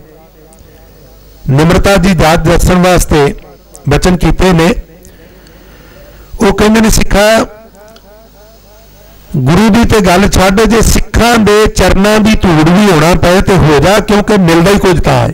ਨਿਮਰਤਾ ਦੀ ਜਾਤ ਦੱਸਣ ਵਾਸਤੇ ਬਚਨ ਕੀਤੇ ਨੇ। ਉਹ ਕਹਿੰਦੇ ਨੇ, ਸਿੱਖਾ, ਗੁਰੂ ਦੀ ਤੇ ਗੱਲ ਛੱਡ, ਜੇ ਸਿੱਖਾਂ ਦੇ ਚਰਨਾਂ ਦੀ ਧੂੜ ਵੀ ਹੋਣਾ ਪਏ ਤੇ ਹੋ ਜਾ, ਕਿਉਂਕਿ ਮਿਲਦਾ ਹੀ ਕੁਝ ਤਾਂ ਹੈ।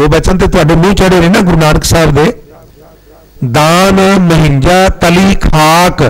ਉਹ ਬਚਨ ਤੇ ਤੁਹਾਡੇ ਮੂੰਹ ਚੜੇ ਨੇ ਨਾ ਗੁਰੂ ਨਾਨਕ ਸਾਹਿਬ ਦੇ। ਦਾਨ ਮਹਿੰਜਾ ਤਲੀ, ਖਾਕ,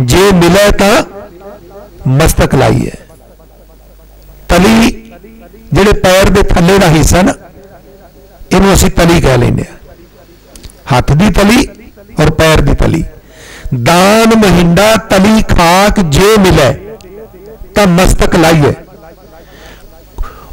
ਜੇ ਮਿਲੇ ਤਾਂ ਮਸਤਕ ਲਾਈਏ। ਤਲੀ ਜਿਹੜੇ ਪੈਰ ਦੇ ਥੱਲੇ ਦਾ ਹਿੱਸਾ ਨਾ, ਇਹਨੂੰ ਅਸੀਂ ਤਲੀ ਕਹਿ ਲੈਂਦੇ ਆ ਹੱਥ ਦੀ ਤਲੀ ਔਰ ਪੈਰ ਦੀ ਤਲੀ। ਦਾਨ ਮਹਿੰਦਾ ਤਲੀ ਖਾਕ ਜੇ ਮਿਲੇ, ਤਾਂ ਮਸਤਕ ਲਾਈਏ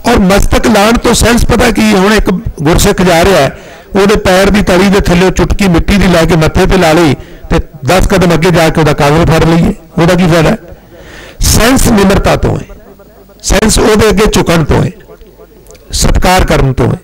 ਔਰ ਮਸਤਕ ਲਾਣ ਤੋਂ ਸੈਂਸ ਪਤਾ ਕੀ ਹੁਣ ਇੱਕ ਗੁਰਸਿੱਖ ਜਾ ਰਿਹਾ ਹੈ, ਉਹਦੇ ਪੈਰ ਦੀ ਤਲੀ ਦੇ ਥੱਲੇ ਚੁਟਕੀ ਮਿੱਟੀ ਦੀ ਲੈ ਕੇ ਮੱਥੇ ਤੇ ਲਾ ਲਈ ਤੇ 10 ਕਦਮ ਅੱਗੇ ਜਾ ਕੇ ਉਹਦਾ ਕਾਗਜ਼ ਫੜ ਲਈਏ। ਉਹਦਾ ਕੀ ਫਾਇਦਾ? ਸੈਂਸ ਨਿਮਰਤਾ ਤੋਂ ਹੈ। ਸੈਂਸ ਉਹਦੇ ਅੱਗੇ ਝੁਕਣ ਤੋਂ ਹੈ, ਸਤਕਾਰ ਕਰਨ ਤੋਂ ਹੈ।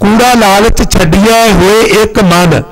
ਕੂੜਾ ਲਾਲਚ ਛੱਡਿਆ ਹੋਏ ਇੱਕ ਮਨ,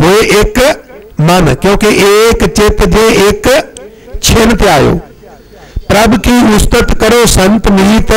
ਹੋਏ ਇੱਕ ਮਨ, ਕਿਉਂਕਿ ਏਕ ਚਿੱਤ ਜੇ ਇੱਕ ਛਿਨ ਤੇ ਪ੍ਰਭ ਕੀ ਉਸਤਤ ਕਰੋ ਸੰਤ ਮੀਤ,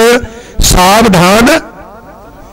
ਸਾਵਧਾਨ,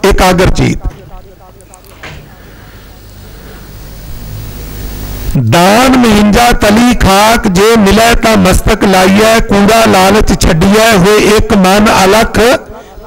ਇਕਾਗਰ ਚੀਤ ਦਾਨ ਮਹਿੰਜਾ ਤਲੀ ਖਾਕ ਜੇ ਮਿਲੇ ਤਾਂ ਮਸਤਕ ਲਾਈਐ, ਕੂੜਾ ਲਾਲਚ ਛੱਡੀਐ, ਹੋਏ ਇੱਕ ਮਨ ਅਲਖ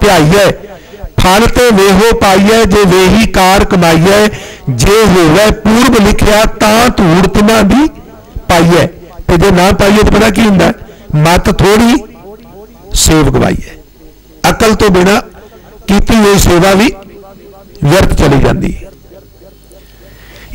ਧਿਆਈਐ ਫਲ ਤੇ ਵੇਹੋ ਪਾਈਐ, ਜੇ ਵੇਹੀ ਕਾਰ ਕਮਾਈਐ, ਜੇ ਹੋਵੇ ਪੂਰਬ ਲਿਖਿਆ ਤਾਂ ਧੂੜ ਤਿਨਾਂ ਦੀ ਪਾਈਐ। ਤੇ ਜੇ ਨਾ ਪਾਈਏ ਤਾਂ ਪਤਾ ਕੀ ਹੁੰਦਾ? ਮਤ ਥੋੜੀ ਸੇਵ ਗਵਾਈਐ। ਅਕਲ ਤੋਂ ਬਿਨਾ ਕੀਤੀ ਹੋਈ ਸੇਵਾ ਵੀ ਵਿਅਰਥ ਚਲੀ ਜਾਂਦੀ। ਹੈ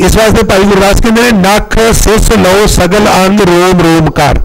ਇਸ ਵਾਸਤੇ ਭਾਈ ਗੁਰਦਾਸ ਕਹਿੰਦੇ ਨੇ, ਨੱਖ, ਸਿਸ ਲਓ, ਸਗਲ ਅੰਗ ਰੋਮ ਰੋਮ ਕਰ।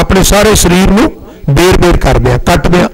ਆਪਣੇ ਸਾਰੇ ਸਰੀਰ ਨੂੰ ਬੇਰ ਬੇਰ ਕਰਦੇ ਆ, ਕੱਟਦੇ ਆ।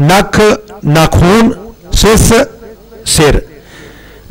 ਨੱਖ ਨਾਖੂਨ ਸਿਸ, ਸਿਰ।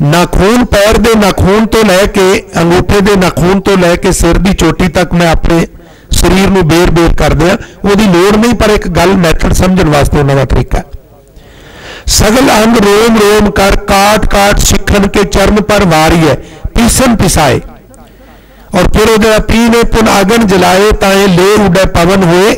ਨਾਖੂਨ ਪੈਰ ਦੇ ਨਾਖੂਨ ਤੋਂ ਲੈ ਕੇ ਅੰਗੂਠੇ ਦੇ ਨਾਖੂਨ ਤੋਂ ਲੈ ਕੇ ਸਿਰ ਦੀ ਚੋਟੀ ਤੱਕ ਮੈਂ ਆਪਣੇ ਸਰੀਰ ਨੂੰ ਬੇਰ ਬੇਰ ਕਰਦੇ ਆ। ਉਹਦੀ ਲੋੜ ਨਹੀਂ, ਪਰ ਇੱਕ ਗੱਲ ਮੈਥਡ ਸਮਝਣ ਵਾਸਤੇ ਉਹਨਾਂ ਦਾ ਤਰੀਕਾ ਸਗਲ ਅੰਗ ਰੋਮ ਰੋਮ ਕਰ ਕਾਟ ਕਾਟ ਸਿੱਖਣ ਕੇ ਚਰਨ ਪਰ ਵਾਰੀ ਹੈ ਪੀਸਨ ਪਿਸਾਏ ਔਰ ਫਿਰ ਉਹਦਾ ਪੀਨੇ ਪੁਨ ਅਗਨ ਜਲਾਏ ਤਾਏ ਲੈ ਉਡੇ ਪਵਨ ਹੋਏ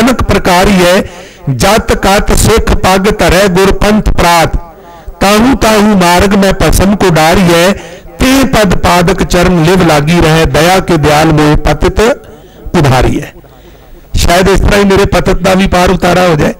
ਅਨਕ ਪ੍ਰਕਾਰੀ ਹੈ ਜਤ ਕਤ ਸਿੱਖ ਪੱਗ ਧਰੈ ਗੁਰਪੰਥ ਪ੍ਰਾਤ ਤਾਹੂ ਤਾਹੂ ਮਾਰਗ ਮੈਂ ਪਸਮ ਕੋ ਡਾਰੀਐ ਤੇ ਪਦ ਪਾਦਕ ਚਰਨ ਲਿਵ ਲਾਗੀ ਰਹੇ ਦਇਆ ਕੇ ਦਿਆਲ ਮੋਹ ਪਤਿਤ ਉਧਾਰੀ ਹੈ ਸ਼ਾਇਦ ਇਸ ਤਰ੍ਹਾਂ ਹੀ ਮੇਰੇ ਪਤਿਤ ਦਾ ਵੀ ਪਾਰ ਉਤਾਰਾ ਹੋ ਜਾਏ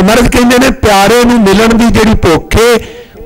ਤੇ ਮਰਦ ਕਹਿੰਦੇ ਨੇ, ਪਿਆਰੇ ਨੂੰ ਮਿਲਣ ਦੀ ਜਿਹੜੀ ਭੁੱਖ ਏ,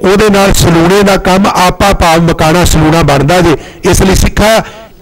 ਉਹਦੇ ਨਾਲ ਸਲੂਣੇ ਦਾ ਕੰਮ ਆਪਾ ਭਾਵ ਮਕਾਣਾ ਸਲੂਣਾ ਬਣਦਾ ਜੇ। ਇਸ ਲਈ ਸਿੱਖਾ,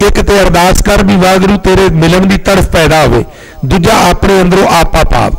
ਇੱਕ ਤੇ ਅਰਦਾਸ ਕਰ ਵੀ ਵਾਹਿਗੁਰੂ ਤੇਰੇ ਮਿਲਣ ਦੀ ਤਰਫ ਪੈਦਾ ਹੋਵੇ। ਦੂਜਾ, ਆਪਣੇ ਅੰਦਰੋਂ ਆਪਾ ਭਾਵ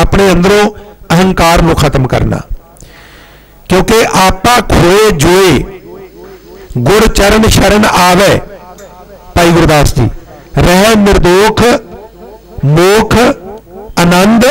ਆਪਣੇ ਅੰਦਰੋਂ ਅਹੰਕਾਰ ਨੂੰ ਖਤਮ ਕਰਨਾ। ਕਿਉਂਕਿ ਆਪਾ ਖੋਏ ਜੋਏ, ਗੁਰ ਚਰਨ ਸ਼ਰਨ ਆਵੇ। ਭਾਈ ਗੁਰਦਾਸ ਜੀ, ਰਹਿ ਨਿਰਦੋਖ, ਮੋਖ ਆਨੰਦ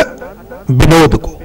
ਵਿਨੋਦ ਕੋ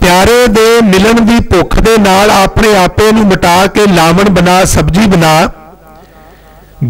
ਪਿਆਰੇ ਦੇ ਮਿਲਣ ਦੀ ਭੁੱਖ ਦੇ ਨਾਲ ਆਪਣੇ ਆਪੇ ਨੂੰ ਮਿਟਾ ਕੇ ਲਾਵਣ ਬਣਾ, ਸਬਜੀ ਬਣਾ।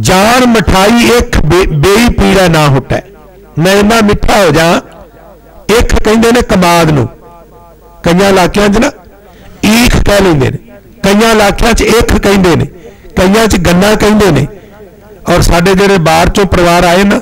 ਜਾਨ ਮਠਾਈ ਇੱਕ ਬੇਈ ਪੀੜਾ ਨਾ ਹੁਟੈ। ਮੈਂ ਇੰਨਾ ਮਿੱਠਾ ਹੋ ਜਾ, ਇੱਕ ਕਹਿੰਦੇ ਨੇ ਕਮਾਦ ਨੂੰ। ਕਈਆਂ ਇਲਾਕਿਆਂ 'ਚ ਨਾ ਈਖ ਕਹਿ ਲੈਂਦੇ ਨੇ। ਕਈਆਂ ਇਲਾਕਿਆਂ 'ਚ ਇੱਕ ਕਹਿੰਦੇ ਨੇ। ਕਈਆਂ 'ਚ ਗੰਨਾ ਕਹਿੰਦੇ ਨੇ। ਔਰ ਸਾਡੇ ਜਿਹੜੇ ਬਾਹਰ ਚੋਂ ਪਰਿਵਾਰ ਆਏ ਨਾ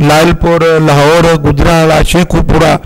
ਲਾਇਲਪੁਰ, ਲਾਹੌਰ ਗੁਜਰਾਂ ਗੁਜਰਾਵਾਲਾ ਸ਼ੇਖੂਪੁਰਾ,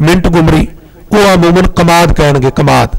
ਮਿੰਟ ਗੁਮਰੀ, ਉਹ ਅਮੂਮਨ ਕਮਾਦ ਕਹਿਣਗੇ, ਕਮਾਦ।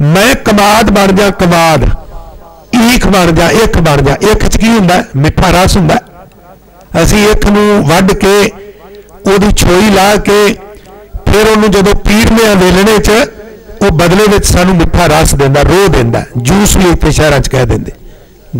ਮੈਂ ਕਮਾਦ ਬਣ ਜਾ ਕਮਾਦ, ਈਖ ਬਣ ਜਾ ਇੱਕ ਬਣ ਜਾ ਇੱਕ ਚ ਕੀ ਹੁੰਦਾ? ਮਿੱਠਾ ਰਸ ਹੁੰਦਾ। ਅਸੀਂ ਇੱਕ ਨੂੰ ਵੱਢ ਕੇ, ਉਹਦੀ ਛੋਈ ਲਾ ਕੇ, ਫਿਰ ਉਹਨੂੰ ਜਦੋਂ ਪੀਰਨੇ ਆ ਵੇਲਣੇ 'ਚ, ਉਹ ਬਦਲੇ ਵਿੱਚ ਸਾਨੂੰ ਮਿੱਠਾ ਰਸ ਦਿੰਦਾ, ਰੋਹ ਦਿੰਦਾ। ਜੂਸ ਵੀ ਇੱਥੇ ਸ਼ਹਿਰਾਂ 'ਚ ਕਹਿ ਦਿੰਦੇ।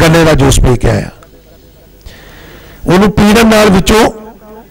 ਗੰਨੇ ਦਾ ਜੂਸ ਪੀ ਕੇ ਆਇਆ। ਉਹਨੂੰ ਪੀੜਨ ਨਾਲ ਵਿੱਚੋਂ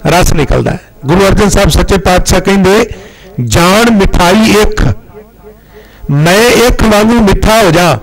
ਰਸ ਨਿਕਲਦਾ ਹੈ। ਗੁਰੂ ਅਰਜਨ ਸਾਹਿਬ ਸੱਚੇ ਪਾਤਸ਼ਾਹ ਕਹਿੰਦੇ, ਜਾਣ ਮਿਠਾਈ ਇੱਕ। ਮੈਂ ਇੱਕ ਵਾਂਗੂ ਮਿੱਠਾ ਹੋ ਜਾ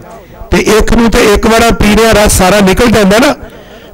ਤੇ ਇੱਕ ਨੂੰ ਤੇ ਇੱਕ ਵਾਰਾ ਪੀੜਿਆ ਰਸ ਸਾਰਾ ਨਿਕਲ ਜਾਂਦਾ ਨਾ।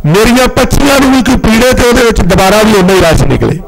ਮੇਰੀਆਂ ਪੱਛੀਆਂ ਨੂੰ ਵੀ ਕੋਈ ਪੀੜੇ ਤੇ ਉਹਦੇ ਵਿੱਚ ਦੁਬਾਰਾ ਵੀ ਉਨਾ ਹੀ ਰਸ ਨਿਕਲੇ।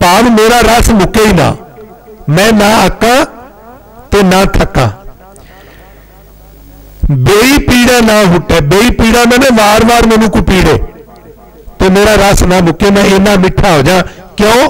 ਭਾਵ ਮੇਰਾ ਰਸ ਮੁੱਕੇ ਹੀ ਨਾ। ਮੈਂ ਨਾ ਅੱਕਾ ਤੇ ਨਾ ਥੱਕਾਂ। ਬੇਈ ਪੀੜਾ ਨਾ ਹੁੱਟੇ। ਬੇਈ ਪੀੜਾ ਨੇ ਵਾਰ-ਵਾਰ ਮੈਨੂੰ ਕੋ ਪੀੜੇ। ਤੇ ਮੇਰਾ ਰਸ ਨਾ ਮੁੱਕੇ, ਮੈਂ ਇੰਨਾ ਮਿੱਠਾ ਹੋ ਜਾ। ਕਿਉਂ?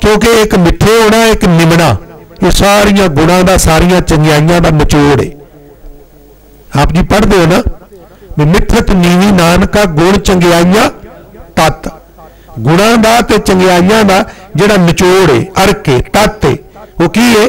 ਕਿਉਂਕਿ ਇੱਕ ਮਿੱਠੇ ਹੋਣਾ, ਇੱਕ ਨਿਮਣਾ, ਇਹ ਸਾਰੀਆਂ ਗੁਣਾਂ ਦਾ, ਸਾਰੀਆਂ ਚੰਗਿਆਈਆਂ ਦਾ ਨਿਚੋੜ ਹੈ ਆਪ ਜੀ ਪੜ੍ਹਦੇ ਹੋ ਨਾ? ਵੀ ਮਿੱਠਤ ਨੀਵੀ ਨਾਨਕਾ ਗੁਣ ਚੰਗਿਆਈਆਂ ਤਤ। ਗੁਣਾਂ ਦਾ ਤੇ ਚੰਗਿਆਈਆਂ ਦਾ ਜਿਹੜਾ ਨਿਚੋੜ ਹੈ ਅਰਕ ਹੈ ਤਤ ਹੈ ਉਹ ਕੀ ਹੈ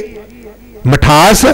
ਮਠਾਸ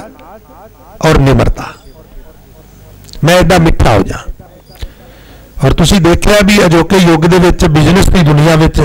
ਔਰ ਨਿਮਰਤਾ। ਮੈਂ ਇਦਾਂ ਮਿੱਠਾ ਹੋ ਜਾ। ਔਰ ਤੁਸੀਂ ਦੇਖਿਆ ਵੀ ਅਜੋਕੇ ਯੁੱਗ ਦੇ ਵਿੱਚ ਬਿਜ਼ਨਸ ਦੀ ਦੁਨੀਆ ਵਿੱਚ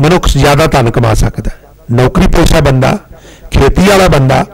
ਮਨੁੱਖ ਜ਼ਿਆਦਾ ਧਨ ਕਮਾ ਸਕਦਾ ਨੌਕਰੀ ਪੇਸ਼ਾ ਬੰਦਾ, ਖੇਤੀ ਵਾਲਾ ਬੰਦਾ,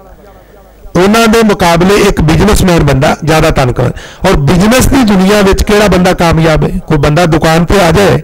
ਉਹਨਾਂ ਦੇ ਮੁਕਾਬਲੇ ਇੱਕ ਬਿਜ਼ਨਸਮੈਨ ਬੰਦਾ ਜ਼ਿਆਦਾ ਧਨ ਕਮਾ ਔਰ ਬਿਜ਼ਨਸ ਦੀ ਦੁਨੀਆ ਵਿੱਚ ਕਿਹੜਾ ਬੰਦਾ ਕਾਮਯਾਬ ਹੈ? ਕੋਈ ਬੰਦਾ ਦੁਕਾਨ ਤੇ ਆ ਜਾਏ,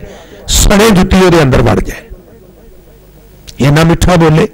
ਸਣੇ ਜੁੱਤੀ ਉਹਦੇ ਅੰਦਰ ਵੜ ਜਾਏ। ਇਹਨਾਂ ਮਿੱਠਾ ਬੋਲੇ,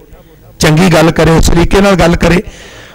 ਚੰਗੀ ਗੱਲ ਕਰੇ, ਉਸ ਤਰੀਕੇ ਨਾਲ ਗੱਲ ਕਰੇ।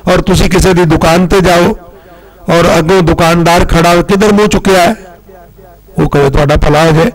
ਔਰ ਤੁਸੀਂ ਕਿਸੇ ਦੀ ਦੁਕਾਨ ਤੇ ਜਾਓ, ਔਰ ਅੱਗੋਂ ਦੁਕਾਨਦਾਰ ਖੜਾ ਕਿਧਰ ਮੂੰਹ ਚੁੱਕਿਆ ਹੈ? ਉਹ ਕਹੇ ਤੁਹਾਡਾ ਭਲਾ ਹੋ ਜਾਏ।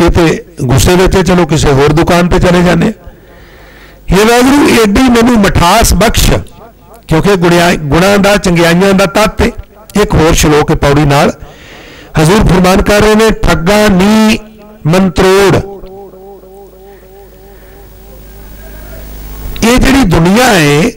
ਇਹ ਤੇ ਗੁੱਸੇ ਵਿੱਚ ਚਲੋ ਕਿਸੇ ਹੋਰ ਦੁਕਾਨ ਤੇ ਚਲੇ ਜਾਂਦੇ। ਇਹ ਵਾਹਿਗੁਰੂ, ਏਡੀ ਮੈਨੂੰ ਮਠਾਸ ਬਖਸ਼, ਕਿਉਂਕਿ ਗੁਣਾ ਦਾ, ਚੰਗਿਆਈਆਂ ਦਾ ਤੱਤ ਇੱਕ ਹੋਰ ਸ਼ਲੋਕ ਹੈ ਪੌੜੀ ਨਾਲ। ਹਜ਼ੂਰ ਫਰਮਾਨ ਕਰ ਰਹੇ ਨੇ, ਠੱਗਾ ਨੀ ਮੰਤਰੋੜ। ਇਹ ਜਿਹੜੀ ਦੁਨੀਆ ਹੈ,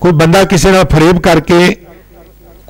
ਕੋਈ ਬੰਦਾ ਕਿਸੇ ਨਾਲ ਫਰੇਬ ਕਰਕੇ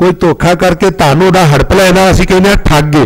ਕੋਈ ਧੋਖਾ ਕਰਕੇ ਤੁਹਾਨੂੰ ਉਹਦਾ ਹੜਪ ਲੈਣਾ ਅਸੀਂ ਕਹਿੰਦੇ ਆ ਠੱਗੇ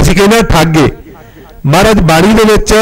ਅਸੀਂ ਕਹਿੰਦੇ ਆ ਠੱਗੇ ਮਹਾਰਾਜ ਬਾਣੀ ਦੇ ਵਿੱਚ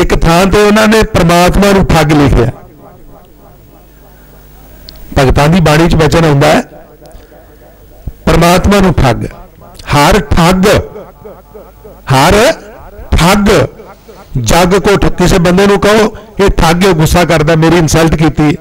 ਇੱਕ ਥਾਂ ਤੇ ਉਹਨਾਂ ਨੇ ਪ੍ਰਮਾਤਮਾ ਨੂੰ ਠੱਗ ਲਿਖਿਆ। ਭਗਤਾਂ ਦੀ ਬਾਣੀ 'ਚ ਵਚਨ ਆਉਂਦਾ ਹੈ, ਪ੍ਰਮਾਤਮਾ ਨੂੰ ਠੱਗ। ਹਰ ਠੱਗ ਹਰ ਠੱਗ। ਜੱਗ ਕੋ ਕਿਸੇ ਬੰਦੇ ਨੂੰ ਕਹੋ, ਇਹ ਠੱਗ ਹੈ ਗੁੱਸਾ ਕਰਦਾ, ਮੇਰੀ ਇਨਸਲਟ ਕੀਤੀ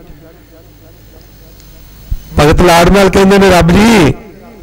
ਭਗਤ ਲਾੜ ਨਾਲ ਕਹਿੰਦੇ ਨੇ, ਰੱਬ ਜੀ,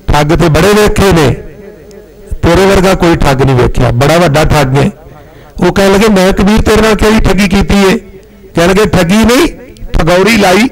ਠੱਗ ਤੇ ਬੜੇ ਵੇਖੇ ਨੇ। ਤੇਰੇ ਵਰਗਾ ਕੋਈ ਠੱਗ ਨਹੀਂ ਵੇਖਿਆ। ਬੜਾ ਵੱਡਾ ਠੱਗ ਹੈ। ਉਹ ਕਹਿਣ ਲੱਗੇ, ਮੈਂ ਕਬੀਰ ਤੇਰੇ ਨਾਲ ਕਿਹੜੀ ਠੱਗੀ ਕੀਤੀ ਏ? ਕਹਿਣ ਲੱਗੇ, ਠੱਗੀ ਨਹੀਂ, ਠਗੌਰੀ ਲਾਈ।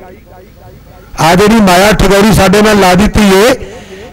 ਆ ਜਿਹੜੀ ਮਾਇਆ ਠਗੌਰੀ ਸਾਡੇ ਨਾਲ ਲਾ ਦਿੱਤੀ ਏ,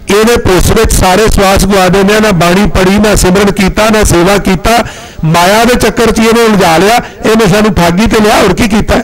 ਇਹਦੇ ਪੁੱਛ ਵਿੱਚ ਸਾਰੇ ਸਵਾਸ ਗਵਾ ਦਿੰਦੇ ਨਾ ਬਾਣੀ ਪੜੀ ਨਾ ਸਿਮਰਨ ਕੀਤਾ, ਨਾ ਸੇਵਾ ਕੀਤਾ। ਮਾਇਆ ਦੇ ਚੱਕਰ 'ਚ ਇਹਨੇ ਉਲਝਾ ਲਿਆ, ਇਹਨੇ ਸਾਨੂੰ ਠੱਗੀ ਤੇ ਲਿਆ, ਹੋਰ ਕੀ ਕੀਤਾ?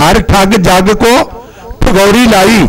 ਹਰ ਠੱਗ ਜੱਗ ਕੋ ਠਗੌਰੀ ਲਾਈ।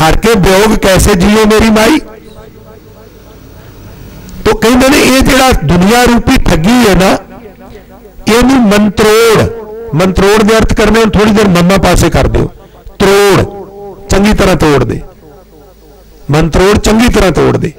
ਹਰ ਕੇ ਵਿਯੋਗ ਕੈਸੇ ਜੀਓ ਮੇਰੀ ਮਾਈ? ਤੋ ਕਹਿੰਦੇ ਨੇ, ਇਹ ਜਿਹੜਾ ਦੁਨੀਆ ਰੂਪੀ ਠੱਗੀ ਹੈ ਨਾ, ਇਹਨੂੰ ਮੰਤਰੋੜ। ਮੰਤਰੋੜ ਦੇ ਅਰਥ ਕਰਨੇ ਥੋੜੀ ਦੇਰ ਮੰਮਾ ਪਾਸੇ ਕਰ ਦਿਓ। ਤਰੋੜ, ਚੰਗੀ ਤਰ੍ਹਾਂ ਤੋੜ ਦੇ। ਮੰਤਰੋੜ ਚੰਗੀ ਤਰ੍ਹਾਂ ਤੋੜ ਦੇ।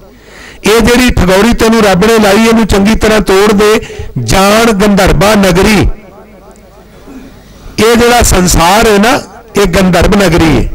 ਇਹ ਜਿਹੜੀ ਠਗੌਰੀ ਤੈਨੂੰ ਰੱਬ ਨੇ ਲਾਈ, ਇਹਨੂੰ ਚੰਗੀ ਤਰ੍ਹਾਂ ਤੋੜ ਦੇ। ਜਾਣ ਗੰਧਰਬਾ ਨਗਰੀ। ਇਹ ਜਿਹੜਾ ਸੰਸਾਰ ਹੈ ਨਾ, ਇਹ ਗੰਧਰਬ ਨਗਰੀ ਹੈ।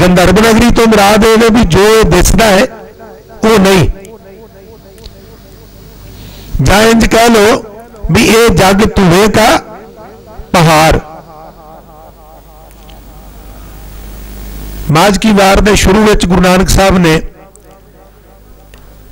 ਗੰਧਰਵ ਨਗਰੀ ਤੋਂ ਮਰਾਦ ਇਹ ਵੀ ਜੋ ਦਿਸਦਾ ਹੈ, ਉਹ ਨਹੀਂ। ਜਾਂ ਇੰਜ ਕਹਿ ਲੋ ਵੀ ਇਹ ਜੱਗ ਧੂਏ ਦਾ ਪਹਾੜ। ਮਾਜ ਕੀ ਵਾਰ ਦੇ ਸ਼ੁਰੂ ਵਿੱਚ ਗੁਰੂ ਨਾਨਕ ਸਾਹਿਬ ਨੇ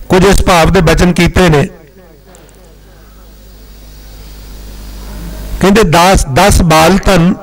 ਕੁਝ ਇਸ ਭਾਵ ਦੇ ਬਚਨ ਕੀਤੇ ਨੇ। ਕਹਿੰਦੇ 10 10 ਬਾਲ ਧਨ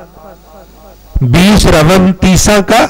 20 ਰਵਨ ਤੀਸਾ ਕਾ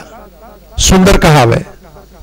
ਸੁੰਦਰ ਕਹਾਵੇ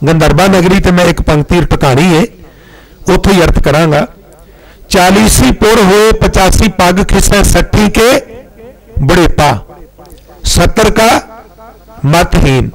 ਗੰਦਰਬਾ ਨਗਰੀ ਤੇ ਮੈਂ ਇੱਕ ਪੰਕਤੀ ਟਿਕਾਣੀ ਹੈ ਉੱਥੇ ਹੀ ਅਰਥ ਕਰਾਂਗਾ 40 ਪੁਰ ਹੋਏ 85 ਪੱਗ ਖਿਸੈ 60 ਕੇ ਬੜੇਪਾ 70 ਕਾ ਮਤਹੀਨ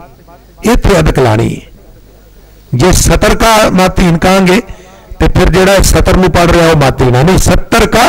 ਇੱਥੇ ਅਦਕ ਲਾਣੀ ਜੇ 70 ਕਾ ਮਤਹੀਨ ਕਹਾਂਗੇ ਤੇ ਫਿਰ ਜਿਹੜਾ 70 ਨੂੰ ਪੜ ਰਿਹਾ ਉਹ ਮਤਹੀਨ ਨਹੀਂ 70 ਕਾ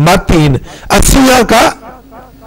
ਮਤਹੀਨ 80 ਕਾ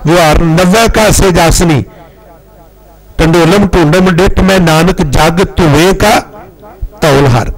ਵਿਹਾਰ 90 ਕਾ ਸੇ ਜਾਸਨੀ ਟੰਡੋਲਮ ਢੂੰਡਮ ਡਿਟ ਮੈਂ ਨਾਨਕ ਜਗ ਧੁਵੇ ਕਾ ਤੌਲ ਹਰ।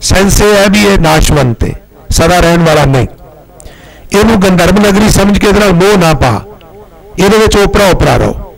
ਸੈਂਸੇ ਹੈ ਵੀ ਇਹ ਨਾਸ਼ਵੰਤ ਹੈ, ਸਦਾ ਰਹਿਣ ਵਾਲਾ ਨਹੀਂ। ਇਹਨੂੰ ਗੰਧਰਵ ਨਗਰੀ ਸਮਝ ਕੇ ਇਹਦੇ ਨਾਲ ਮੋਹ ਨਾ ਪਾ। ਇਹਦੇ ਵਿੱਚ ਉਪਰਾ ਉਪਰਾ ਰਹੋ।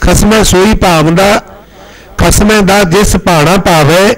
ਖਸਮੇ ਸੋਈ ਭਾਵਦਾ ਖਸਮੇ ਦਾ ਜਿਸ ਭਾਣਾ ਪਾਵੇ,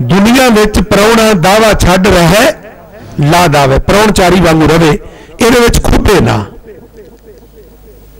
ਦੁਨੀਆ ਵਿੱਚ ਪਰਉਣਾ ਦਾਵਾ ਛੱਡ ਰਹੇ, ਲਾ ਦਾਵੇ, ਪਰਉਣਚਾਰੀ ਵਾਂਗੂ ਰਵੇ ਇਹਦੇ ਵਿੱਚ ਖੁੱਬੇ ਨਾ।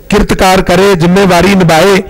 ਕਿਰਤਕਾਰ ਕਰੇ, ਜ਼ਿੰਮੇਵਾਰੀ ਨਿਭਾਏ,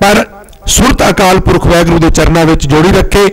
ਪਰ ਸੁਰਤ ਅਕਾਲ ਪੁਰਖ ਵੈਗਰੂ ਦੇ ਚਰਨਾਂ ਵਿੱਚ ਜੋੜੀ ਰੱਖੇ,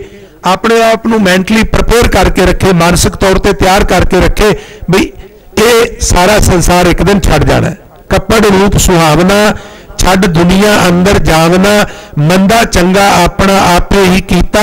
ਆਪਣੇ ਆਪ ਨੂੰ ਮੈਂਟਲੀ ਪ੍ਰਪੇਅਰ ਕਰਕੇ ਰੱਖੇ, ਮਾਨਸਿਕ ਤੌਰ ਤੇ ਤਿਆਰ ਕਰਕੇ ਰੱਖੇ ਵੀ ਇਹ ਸਾਰਾ ਸੰਸਾਰ ਇੱਕ ਦਿਨ ਛੱਡ ਜਾਣਾ ਕੱਪੜ, ਰੂਪ ਸੁਹਾਵਨਾ ਛੱਡ ਦੁਨੀਆ ਅੰਦਰ ਜਾਵਨਾ ਮੰਦਾ, ਚੰਗਾ, ਆਪਣਾ ਆਪੇ ਹੀ ਕੀਤਾ,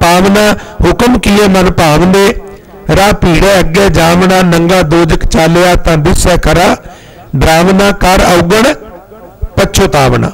ਪਾਵਨਾ, ਹੁਕਮ ਕੀਏ ਮਨ ਭਾਵਨੇ? ਰਾਹ ਭੀੜੇ ਅੱਗੇ ਜਾਵਣਾ, ਨੰਗਾ, ਦੋਜਕ ਚਾਲਿਆ ਤਾਂ ਦਿਸੈ ਖਰਾ ਡਰਾਵਨਾ ਕਰ ਔਗਣ ਪਛੋਤਾਵਨਾ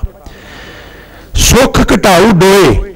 ਸੁਖ ਘਟਾਉ ਡੋਏ,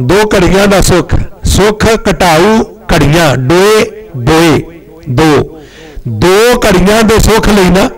ਦੋ ਘੜੀਆਂ ਦਾ ਸੁਖ। ਸੁਖ ਘਟਾਉ ਘੜੀਆਂ, ਡੋਏ ਡੋਏ, ਦੋ। ਦੋ ਘੜੀਆਂ ਦੇ ਸੁਖ ਲਈ ਨਾ,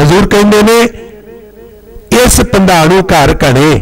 ਹਜ਼ੂਰ ਕਹਿੰਦੇ ਨੇ, ਇਸ ਪੰਧਾਣੂ ਘਰ ਘਣੇ,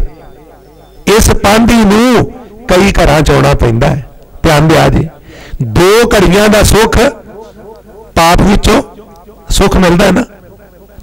ਇਸ ਪਾਂਦੀ ਨੂੰ ਕਈ ਘਰਾਂ ਚ ਆਉਣਾ ਪੈਂਦਾ ਹੈ। ਧਿਆਨ ਦਿਆ ਜੀ। ਦੋ ਘੜੀਆਂ ਦਾ ਸੁਖ, ਪਾਪ ਵਿੱਚੋਂ ਸੁਖ ਮਿਲਦਾ ਨਾ।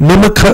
ਨਿਮਖ,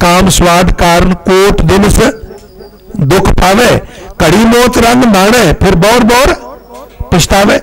ਕਾਮ ਸਵਾਦ ਕਾਰਨ ਕੋਟ ਦਿਨਸ ਦੁੱਖ ਪਾਵੇ, ਘੜੀ ਮੋਤ ਰੰਗ ਮਾਣੇ, ਫਿਰ ਬੌਰ ਬੌਰ ਪਛਤਾਵੇ।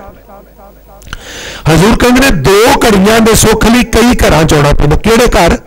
ਹਜ਼ੂਰ ਕਹਿੰਦੇ ਨੇ, ਦੋ ਘੜੀਆਂ ਦੇ ਸੁੱਖ ਲਈ ਕਈ ਘਰਾਂ ਚ ਆਉਣਾ ਪੈਂਦਾ। ਕਿਹੜੇ ਘਰ?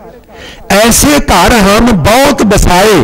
ਐਸੇ ਘਰ ਹਮ ਬਹੁਤ ਬਸਾਏ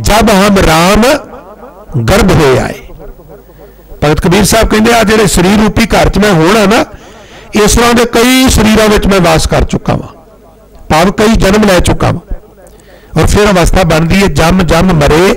ਜਦ ਹਮ ਰਾਮ ਗਰਭ ਹੋਏ ਆਏ। ਭਗਤ ਕਬੀਰ ਸਾਹਿਬ ਕਹਿੰਦੇ ਆ ਜਿਹੜੇ ਸਰੀਰ ਰੂਪੀ ਘਰ ਚ ਮੈਂ ਹੋਣਾ ਨਾ, ਇਸ ਤਰ੍ਹਾਂ ਦੇ ਕਈ ਸਰੀਰਾਂ ਵਿੱਚ ਮੈਂ ਵਾਸ ਕਰ ਚੁੱਕਾ ਵਾਂ। ਭਾਵ ਕਈ ਜਨਮ ਲੈ ਚੁੱਕਾ ਵਾ। ਔਰ ਫਿਰ ਅਵਸਥਾ ਬਣਦੀ ਹੈ, ਜੰਮ ਜੰਮ ਮਰੇ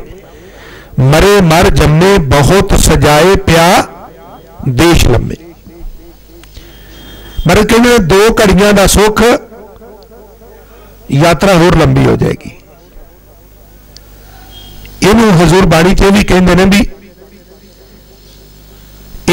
ਮਰੇ ਮਰ ਜੰਮੇ, ਬਹੁਤ ਸਜਾਏ ਪਿਆ ਦੇਸ਼ ਲੰਮੇ। ਮਰ ਕਹਿੰਦੇ ਦੋ ਘੜੀਆਂ ਦਾ ਸੁੱਖ, ਯਾਤਰਾ ਹੋਰ ਲੰਬੀ ਹੋ ਜਾਏਗੀ। ਇਹਨੂੰ ਹਜ਼ੂਰ ਬਾਣੀ 'ਚ ਵੀ ਕਹਿੰਦੇ ਨੇ ਵੀ,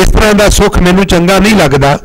ਇਸ ਤਰ੍ਹਾਂ ਦਾ ਸੁੱਖ ਮੈਨੂੰ ਚੰਗਾ ਨਹੀਂ ਲੱਗਦਾ।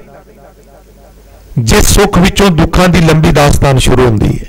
ਜਿਸ ਸੁੱਖ ਵਿੱਚੋਂ ਦੁੱਖਾਂ ਦੀ ਲੰਬੀ ਦਾਸਤਾਨ ਸ਼ੁਰੂ ਹੁੰਦੀ ਹੈ।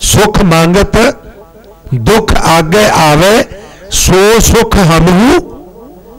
ਸੁਖ ਮੰਗਤ, ਦੁੱਖ ਆਗੇ ਆਵੇ, ਸੋ ਸੁਖ ਹਮਹੂ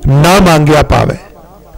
ਨਾ ਮੰਗਿਆ ਪਾਵੇ।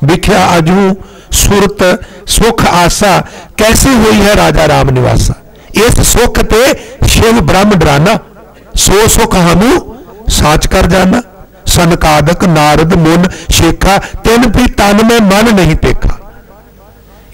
ਵਿਖਿਆ ਅਜੂ ਸੁਰਤ, ਸੁਖ ਆਸਾ ਕੈਸੀ ਹੋਈ ਹੈ ਰਾਜਾ ਰਾਮ ਨਿਵਾਸਾ ਇਸ ਸੁਖ ਤੇ ਸ਼ਿਵ ਬ੍ਰਹਮ ਡਰਾਨਾ। ਸੋ ਸੁਖ ਹਮੂ ਸਾਚ ਕਰ ਜਾਣਾ ਸੰਕਾਦਕ ਨਾਰਦ ਮੁਨ ਸ਼ੇਖਾ, ਤਿੰਨ ਵੀ ਤਨ ਮੈਂ ਮਨ ਨਹੀਂ ਟੇਕਾ।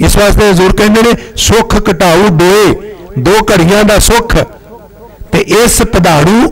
ਇਸ ਵਾਸਤੇ ਹਜ਼ੂਰ ਕਹਿੰਦੇ ਨੇ, ਸੁਖ ਘਟਾਉ ਦੋਏ ਦੋ ਘੜੀਆਂ ਦਾ ਸੁਖ। ਤੇ ਇਸ ਪਧਾੜੂ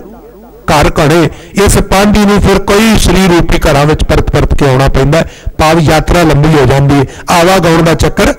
ਘਰ ਘੜੇ। ਇਸ ਪਾਂਡੀ ਨੂੰ ਫਿਰ ਕੋਈ ਸਰੀਰ ਰੂਪੀ ਘਰਾਂ ਵਿੱਚ ਪਰਤ ਪਰਤ ਕੇ ਆਉਣਾ ਪੈਂਦਾ ਪਾਵ ਯਾਤਰਾ ਲੰਬੀ ਹੋ ਜਾਂਦੀ ਹੈ। ਆਵਾ ਗਾਉਣ ਦਾ ਚੱਕਰ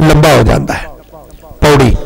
ਲੰਬਾ ਹੋ ਜਾਂਦਾ ਹੈ। ਪੌੜੀ।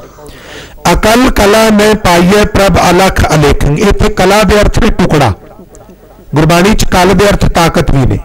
ਅਕਲ ਕਲਾ ਮੈਂ ਪਾਈਏ ਪ੍ਰਭ ਅਲਖ ਅਲੇਖੰ। ਇੱਥੇ ਕਲਾ ਦੇ ਅਰਥ ਨੇ ਟੁਕੜਾ। ਗੁਰਬਾਣੀ ਚ ਕਲ ਦੇ ਅਰਥ ਤਾਕਤ ਵੀ ਨੇ।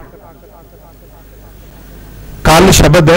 ਕਲ ਸ਼ਬਦ,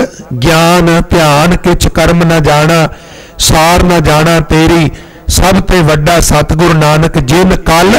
ਗਿਆਨ, ਧਿਆਨ, ਕਿਛ ਕਰਮ ਨਾ ਜਾਣਾ, ਸਾਰ ਨਾ ਜਾਣਾ ਤੇਰੀ, ਸਭ ਤੇ ਵੱਡਾ ਸਤਗੁਰ ਨਾਨਕ ਜਿਨ ਕਲ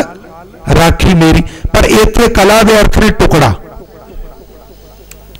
ਰਾਖੀ ਮੇਰੀ। ਪਰ ਇੱਥੇ ਕਲਾ ਦੇ ਅਰਥ ਨੇ ਟੁਕੜਾ,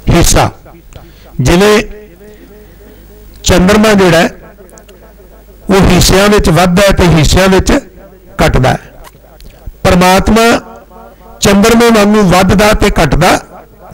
ਹਿੱਸਾ। ਜਿਵੇਂ ਚੰਦਰਮਾ ਜਿਹੜਾ ਉਹ ਹਿੱਸਿਆਂ ਵਿੱਚ ਵੱਧਦਾ ਤੇ ਹਿੱਸਿਆਂ ਵਿੱਚ ਘਟਦਾ ਪਰਮਾਤਮਾ ਚੰਦਰਮੇ ਵਾਂਗੂ ਵੱਧਦਾ ਤੇ ਘਟਦਾ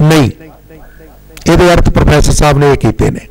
ਨਹੀਂ। ਇਹਦੇ ਅਰਥ ਪ੍ਰੋਫੈਸਰ ਸਾਹਿਬ ਨੇ ਇਹ ਕੀਤੇ ਨੇ।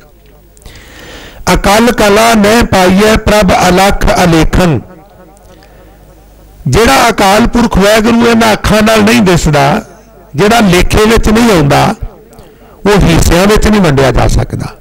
ਅਕਲ ਕਲਾ ਨਹਿ ਪਾਈਏ ਪ੍ਰਭ ਅਲਖ ਅਲੇਖਨ। ਜਿਹੜਾ ਅਕਾਲ ਪੁਰਖ ਵੈਗਰੂ ਇਹਨਾਂ ਅੱਖਾਂ ਨਾਲ ਨਹੀਂ ਦਿਸਦਾ, ਜਿਹੜਾ ਲੇਖੇ ਵਿੱਚ ਨਹੀਂ ਆਉਂਦਾ, ਉਹ ਹਿੱਸਿਆਂ ਵਿੱਚ ਨਹੀਂ ਵੰਡਿਆ ਜਾ ਸਕਦਾ।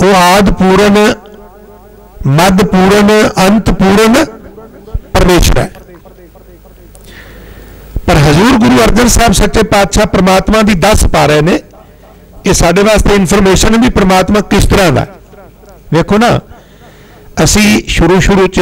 ਉਹ ਆਦ ਪੂਰਨ, ਮੱਧ ਪੂਰਨ, ਅੰਤ ਪੂਰਨ ਪਰਦੇਸ਼ ਹੈ। ਪਰ ਹਜ਼ੂਰ ਗੁਰੂ ਅਰਜਨ ਸਾਹਿਬ ਸੱਚੇ ਪਾਤਸ਼ਾਹ ਪ੍ਰਮਾਤਮਾ ਦੀ ਦੱਸ ਪਾ ਰਹੇ ਨੇ ਇਹ ਸਾਡੇ ਵਾਸਤੇ ਇਨਫੋਰਮੇਸ਼ਨ ਵੀ ਪ੍ਰਮਾਤਮਾ ਕਿਸ ਤਰ੍ਹਾਂ ਦਾ ਵੇਖੋ ਨਾ, ਅਸੀਂ ਸ਼ੁਰੂ ਸ਼ੁਰੂ ਚ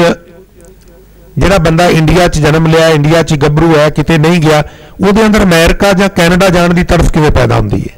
ਜਿਹੜਾ ਬੰਦਾ ਇੰਡੀਆ 'ਚ ਜਨਮ ਲਿਆ ਇੰਡੀਆ 'ਚ ਗੱਭਰੂ ਹੈ, ਕਿਤੇ ਨਹੀਂ ਗਿਆ, ਉਹਦੇ ਅੰਦਰ ਅਮਰੀਕਾ ਜਾਂ ਕੈਨੇਡਾ ਜਾਣ ਦੀ ਤੜਫ ਕਿਵੇਂ ਪੈਦਾ ਹੁੰਦੀ ਹੈ?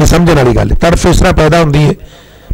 ਇਹ ਸਮਝਣ ਵਾਲੀ ਗੱਲ ਹੈ। ਤੜਫ ਇਸ ਤਰ੍ਹਾਂ ਪੈਦਾ ਹੁੰਦੀ ਹੈ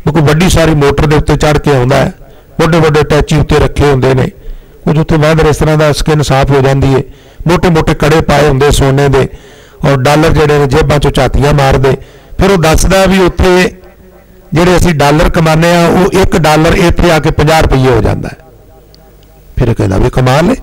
ਕੋਈ ਵੱਡੀ ਸਾਰੀ ਮੋਟਰ ਦੇ ਉੱਤੇ ਚੜ ਕੇ ਆਉਂਦਾ ਹੈ, ਵੱਡੇ ਵੱਡੇ ਟੈਚੀ ਉੱਤੇ ਰੱਖੇ ਹੁੰਦੇ ਨੇ, ਕੁਝ ਉੱਤੇ ਬਾਅਦ ਇਸ ਤਰ੍ਹਾਂ ਦਾ ਸਕਿਨ ਸਾਫ਼ ਹੋ ਜਾਂਦੀ ਹੈ। ਮੋٹے-ਮੋٹੇ ਕੜੇ ਪਾਏ ਹੁੰਦੇ ਸੋਨੇ ਦੇ ਔਰ ਡਾਲਰ ਜਿਹੜੇ ਨੇ ਜੇਬਾਂ ਚੋਂ ਝਾਤੀਆਂ ਮਾਰਦੇ। ਫਿਰ ਉਹ ਦੱਸਦਾ ਵੀ ਉੱਥੇ ਜਿਹੜੇ ਅਸੀਂ ਡਾਲਰ ਕਮਾਉਂਦੇ ਆ ਉਹ 1 ਡਾਲਰ ਇੱਥੇ ਆ ਕੇ 50 ਰੁਪਏ ਹੋ ਜਾਂਦਾ ਹੈ। ਫਿਰ ਕਹਿੰਦਾ ਵੀ ਕਮਾਲ ਹੈ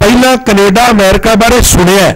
ਪਹਿਲਾਂ ਕੈਨੇਡਾ, ਅਮਰੀਕਾ ਬਾਰੇ ਸੁਣਿਆ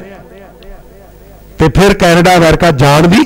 ਤੇ ਫਿਰ ਕੈਨੇਡਾ, ਅਮਰੀਕਾ ਜਾਣ ਦੀ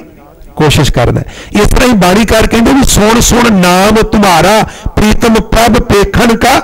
ਕੋਸ਼ਿਸ਼ ਕਰਦਾ ਇਸ ਤਰ੍ਹਾਂ ਹੀ ਬਾਣੀ ਕਰ ਕਹਿੰਦੇ ਵੀ ਸੁਣ ਸੁਣ ਨਾਮ ਤੁਹਾਰਾ, ਪ੍ਰੀਤਮ ਪ੍ਰਭ ਪੇਖਣ ਕਾ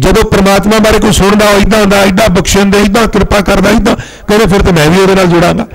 ਜਦੋਂ ਪ੍ਰਮਾਤਮਾ ਬਾਰੇ ਕੋਈ ਸੁਣਦਾ ਉਹ ਇਦਾਂ ਹੁੰਦਾ ਇਦਾਂ ਬਖਸ਼ਣ ਦੇ ਇਦਾਂ ਕਿਰਪਾ ਕਰਦਾ ਇਦਾਂ ਕਹਿੰਦੇ ਫਿਰ ਤਾਂ ਮੈਂ ਵੀ ਉਹਦੇ ਨਾਲ ਜੁੜਾਂਗਾ।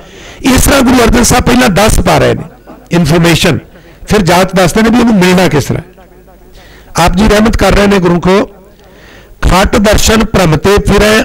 ਇਸ ਤਰ੍ਹਾਂ ਗੁਰੂ ਅਰਜਨ ਸਾਹਿਬ ਪਹਿਲਾਂ ਦੱਸ ਪਾ ਰਹੇ ਨੇ ਇਨਫੋਰਮੇਸ਼ਨ ਫਿਰ ਜਾਂਚ ਦੱਸਦੇ ਨੇ ਵੀ ਉਹਨੂੰ ਮਿਲਣਾ ਕਿਸ ਤਰ੍ਹਾਂ। ਆਪ ਜੀ ਰਹਿਮਤ ਕਰ ਰਹੇ ਨੇ ਗੁਰੂ ਕੋ, ਖਟ ਦਰਸ਼ਨ ਭ੍ਰਮਤੇ ਫਿਰੈ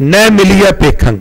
ਨੈ ਮਿਲਿਆ ਪੇਖਣ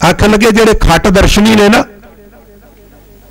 ਆਖਣ ਲੱਗੇ ਜਿਹੜੇ ਖਟ ਦਰਸ਼ਨੀ ਨੇ ਨਾ,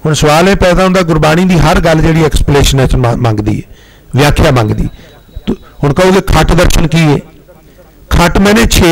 ਹੁਣ ਸਵਾਲ ਇਹ ਪੈਦਾ ਹੁੰਦਾ ਗੁਰਬਾਣੀ ਦੀ ਹਰ ਗੱਲ ਜਿਹੜੀ ਐਕਸਪਲੇਨੇਸ਼ਨ ਮੰਗਦੀ ਹੈ, ਵਿਆਖਿਆ ਮੰਗਦੀ ਹੁਣ ਕਹੋਗੇ ਖੱਟ ਦਰਸ਼ਨ ਕੀ ਹੈ ਖੱਟ ਮੈਨੇ 6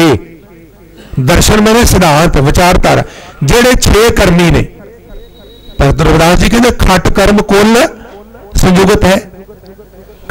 ਦਰਸ਼ਨ ਮੈਨੇ ਸਿਧਾਂਤ, ਵਿਚਾਰਧਾਰਾ। ਜਿਹੜੇ 6 ਕਰਮੀ ਨੇ। ਭਗਤ ਰਵਿਦਾਸ ਜੀ ਕਹਿੰਦੇ ਖੱਟ ਕਰਮ ਕੁੱਲ ਸੰਯੁਗਤ ਹੈ।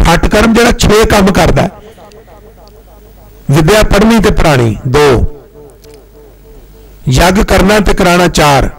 ਖੱਟ ਕਰਮ ਜਿਹੜਾ 6 ਕੰਮ ਕਰਦਾ ਵਿਦਿਆ ਪੜ੍ਹਨੀ ਤੇ ਪੜਾਣੀ 2 ਯੱਗ ਕਰਨਾ ਤੇ ਕਰਾਣਾ 4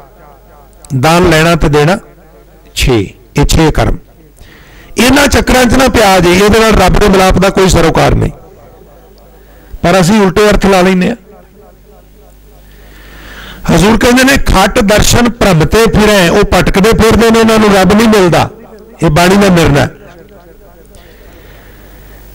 ਦਾਨ ਲੈਣਾ ਤੇ ਦੇਣਾ 6 ਇਹ 6 ਕਰਮ। ਇਹਨਾਂ ਚੱਕਰਾਂ 'ਚ ਨਾ ਪਿਆ ਜੇ ਇਹਦੇ ਨਾਲ ਰੱਬ ਦੇ ਮਿਲਾਪ ਦਾ ਕੋਈ ਸਰੋਕਾਰ ਨਹੀਂ। ਪਰ ਅਸੀਂ ਉਲਟੇ ਅਰਥ ਲਾ ਲੈਨੇ ਆ ਹਜ਼ੂਰ ਕਹਿੰਦੇ ਨੇ, ਖੱਟ ਦਰਸ਼ਨ ਭ੍ਰਮਤੇ ਫਿਰੇ। ਉਹ ਪਟਕਦੇ ਫਿਰਦੇ ਨੇ, ਇਹਨਾਂ ਨੂੰ ਰੱਬ ਨਹੀਂ ਮਿਲਦਾ। ਇਹ ਬਾਣੀ ਦਾ ਮਿਰਨਾ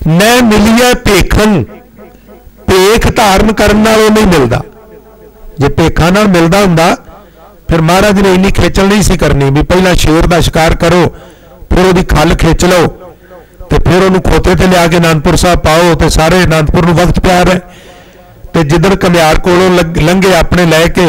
ਮੈਂ ਮਿਲਿਆ ਭੇਖਨ ਭੇਖ ਧਾਰਨ ਕਰਨ ਨਾਲ ਉਹ ਨਹੀਂ ਮਿਲਦਾ। ਜੇ ਭੇਖਾਂ ਨਾਲ ਮਿਲਦਾ ਹੁੰਦਾ, ਫਿਰ ਮਹਾਰਾਜ ਨੇ ਇੰਨੀ ਖੇਚਲ ਨਹੀਂ ਸੀ ਕਰਨੀ ਵੀ ਪਹਿਲਾਂ ਸ਼ੇਰ ਦਾ ਸ਼ਿਕਾਰ ਕਰੋ ਫਿਰ ਉਹਦੀ ਖੱਲ ਖਿੱਚ ਲਓ ਤੇ ਫਿਰ ਉਹਨੂੰ ਖੋਤੇ ਤੇ ਲਿਆ ਕੇ ਅਨੰਦਪੁਰ ਸਾਹਿਬ ਪਾਓ ਤੇ ਸਾਰੇ ਅਨੰਦਪੁਰ ਨੂੰ ਵਕਤ ਪਿਆਰ ਹੈ। ਤੇ ਜਿੱਧਰ ਕਮਿਆਰ ਕੋਲੋਂ ਲੰਘੇ ਆਪਣੇ ਲੈ ਕੇ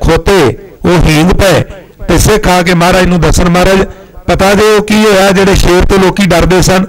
ਖੋਤੇ, ਉਹ ਹੀਂਗ ਪਏ ਤੇ ਸਿੱਖ ਆ ਕੇ ਮਹਾਰਾਜ ਨੂੰ ਦੱਸਣ ਮਹਾਰਾਜ, ਪਤਾ ਦੇ ਉਹ ਕੀ ਹੋਇਆ, ਜਿਹੜੇ ਸ਼ੇਰ ਤੋਂ ਲੋਕੀ ਡਰਦੇ ਸਨ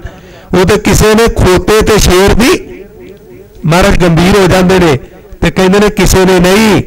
ਉਹ ਤੇ ਕਿਸੇ ਨੇ ਖੋਤੇ ਤੇ ਸ਼ੇਰ ਦੀ ਮਹਾਰਾਜ ਗੰਭੀਰ ਹੋ ਜਾਂਦੇ ਨੇ ਤੇ ਕਹਿੰਦੇ ਨੇ ਕਿਸੇ ਨੇ ਨਹੀਂ,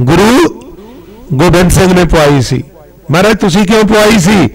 ਗੁਰੂ ਗੋਬਿੰਦ ਸਿੰਘ ਨੇ ਪਵਾਈ ਸੀ। ਮਹਾਰਾਜ, ਤੁਸੀਂ ਕਿਉਂ ਪਵਾਈ ਸੀ?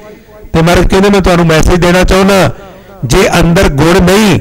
ਤੇ ਮਹਾਰਾਜ ਕਹਿੰਦੇ ਮੈਂ ਤੁਹਾਨੂੰ ਮੈਸੇਜ ਦੇਣਾ ਚਾਹੁੰਦਾ, ਜੇ ਅੰਦਰ ਗੁਣ ਨਹੀਂ,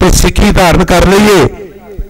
ਤੇ ਸਿੱਖੀ ਧਾਰਨ ਕਰ ਲਈਏ,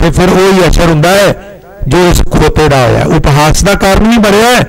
ਤੇ ਫਿਰ ਉਹ ਹੀ ਅਸਰ ਹੁੰਦਾ ਹੈ, ਜੋ ਇਸ ਖੋਤੇ ਦਾ ਹੋਇਆ। ਉਪਹਾਸ ਦਾ ਕਾਰਨ ਨਹੀਂ ਬਣਿਆ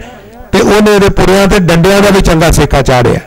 ਤੇ ਉਹਨੇ ਉਹਦੇ ਪੁਰਿਆਂ ਤੇ ਡੰਡਿਆਂ ਦਾ ਵੀ ਚੰਗਾ ਸੇਕਾ ਚਾੜਿਆ।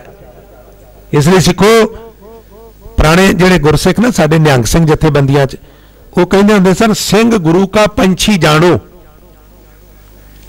ਇਸ ਲਈ ਸਿੱਖੋ, ਪੁਰਾਣੇ ਜਿਹੜੇ ਗੁਰਸਿੱਖ ਨਾ, ਸਾਡੇ ਨਿਹੰਗ ਸਿੰਘ ਜਥੇਬੰਦੀਆਂ 'ਚ, ਉਹ ਕਹਿੰਦੇ ਹੁੰਦੇ ਸਨ, ਸਿੰਘ ਗੁਰੂ ਕਾ ਪੰਛੀ ਜਾਣੋ।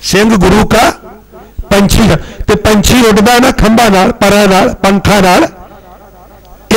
ਸਿੰਘ ਗੁਰੂ ਕਾ ਪੰਛੀ ਤੇ ਪੰਛੀ ਉੱਡਦਾ ਨਾ ਖੰਭਾਂ ਨਾਲ, ਪਰਾਂ ਨਾਲ, ਪੰਖਾਂ ਨਾਲ।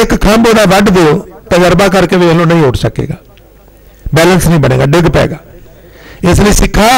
ਇੱਕ ਖੰਭ ਉਹਦਾ ਵੱਢ ਦਿਓ, ਤਜਰਬਾ ਕਰਕੇ ਵੇਖ ਲਓ, ਨਹੀਂ ਉੱਡ ਸਕੇਗਾ। ਬੈਲੈਂਸ ਨਹੀਂ ਬਣੇਗਾ, ਡਿੱਗ ਪੈਗਾ ਇਸ ਲਈ ਸਿੱਖਾ,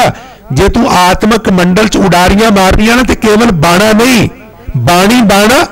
ਜੇ ਤੂੰ ਆਤਮਿਕ ਮੰਡਲ ਚ ਉਡਾਰੀਆਂ ਮਾਰਨੀਆਂ ਨਾ ਤੇ ਕੇਵਲ ਬਾਣਾ ਨਹੀਂ, ਬਾਣੀ ਬਾਣਾ,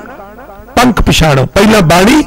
ਪੰਖ ਪਛਾਣੋ। ਪਹਿਲਾਂ ਬਾਣੀ,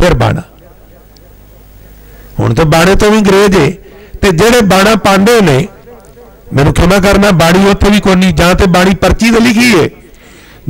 ਫਿਰ ਬਾਣਾ। ਹੁਣ ਤਾਂ ਬਾਣੇ ਤੋਂ ਵੀ ਅੰਗਰੇਜ਼ ਏ। ਤੇ ਜਿਹੜੇ ਬਾਣਾ ਪਾਉਂਦੇ ਨੇ ਮੈਨੂੰ ਖਿਮਾ ਕਰਨਾ ਬਾਣੀ ਉੱਥੇ ਵੀ ਕੋਈ ਨਹੀਂ ਜਾਂ ਤੇ ਬਾਣੀ ਪਰਚੀ ਤੇ ਲਿਖੀ ਏ,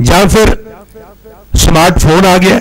ਜਾਂ ਫਿਰ ਸਮਾਰਟਫੋਨ ਆ ਗਿਆ।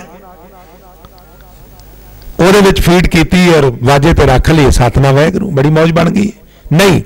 ਉਹਦੇ ਵਿੱਚ ਫੀਡ ਕੀਤੀ ਔਰ ਵਾਜੇ ਤੇ ਰੱਖ ਲਈ ਸਤਨਾਮ ਵਾਹਿਗੁਰੂ, ਬੜੀ ਮੌਜ ਬਣ ਗਈ। ਨਹੀਂ,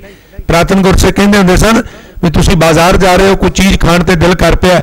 ਪ੍ਰਾਤਨ ਗੁਰਸੇ ਕਹਿੰਦੇ ਹੁੰਦੇ ਸਨ ਵੀ ਤੁਸੀਂ ਬਾਜ਼ਾਰ ਜਾ ਰਹੇ ਹੋ, ਕੋਈ ਚੀਜ਼ ਖਾਣ ਤੇ ਦਿਲ ਕਰ ਪਿਆ,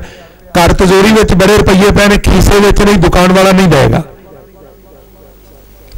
ਘਰ ਤਜ਼ੋਰੀ ਵਿੱਚ ਬੜੇ ਰੁਪਈਏ ਪਏ ਨੇ, ਖੀਸੇ ਵਿੱਚ ਨਹੀਂ, ਦੁਕਾਨ ਵਾਲਾ ਨਹੀਂ ਦੇਗਾ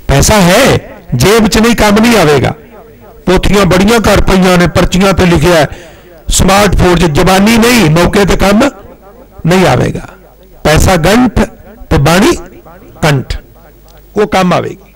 ਪੈਸਾ ਹੈ, ਜੇਬ 'ਚ ਨਹੀਂ, ਕੰਮ ਨਹੀਂ ਆਵੇਗਾ। ਪੋਥੀਆਂ ਬੜੀਆਂ ਘਰ ਪਈਆਂ ਨੇ, ਪਰਚੀਆਂ ਤੇ ਲਿਖਿਆ ਸਮਾਰਟ ਫੋਨ 'ਚ ਜ਼ਬਾਨੀ ਨਹੀਂ, ਮੌਕੇ ਤੇ ਕੰਮ ਨਹੀਂ ਆਵੇਗਾ। ਪੈਸਾ ਗੰਠ ਤੇ ਬਾਣੀ ਕੰਠ, ਉਹ ਕੰਮ ਆਵੇਗੀ।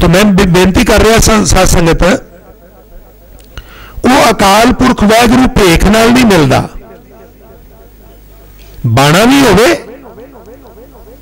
ਤਾਂ ਮੈਂ ਬੇਨਤੀ ਕਰ ਰਿਹਾ ਸਾਧ ਸੰਗਤ, ਉਹ ਅਕਾਲ ਪੁਰਖ ਵਾਹਿਗੁਰੂ ਭੇਖ ਨਾਲ ਨਹੀਂ ਮਿਲਦਾ। ਬਾਣਾ ਵੀ ਹੋਵੇ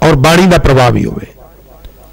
ਔਰ ਬਾਣੀ ਦਾ ਪ੍ਰਭਾਵ ਵੀ ਹੋਵੇ।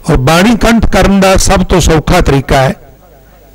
ਔਰ ਬਾਣੀ ਕੰਠ ਕਰਨ ਦਾ ਸਭ ਤੋਂ ਸੌਖਾ ਤਰੀਕਾ ਹੈ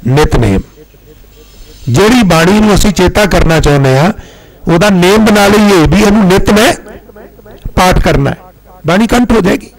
ਨਿਤਨੇਮ। ਜਿਹੜੀ ਬਾਣੀ ਨੂੰ ਅਸੀਂ ਚੇਤਾ ਕਰਨਾ ਚਾਹੁੰਦੇ ਆ ਉਹਦਾ ਨੇਮ ਬਣਾ ਲਈਏ ਵੀ ਇਹਨੂੰ ਨਿਤ ਮੈਂ ਪਾਠ ਕਰਨਾ ਹੈ। ਬਾਣੀ ਕੰਠ ਹੋ ਜਾਏਗੀ।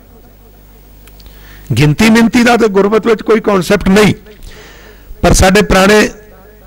ਗਿਣਤੀ ਮਿੰਤੀ ਦਾ ਤਾਂ ਗੁਰਮਤ ਵਿੱਚ ਕੋਈ ਕਨਸੈਪਟ ਨਹੀਂ। ਪਰ ਸਾਡੇ ਪੁਰਾਣੇ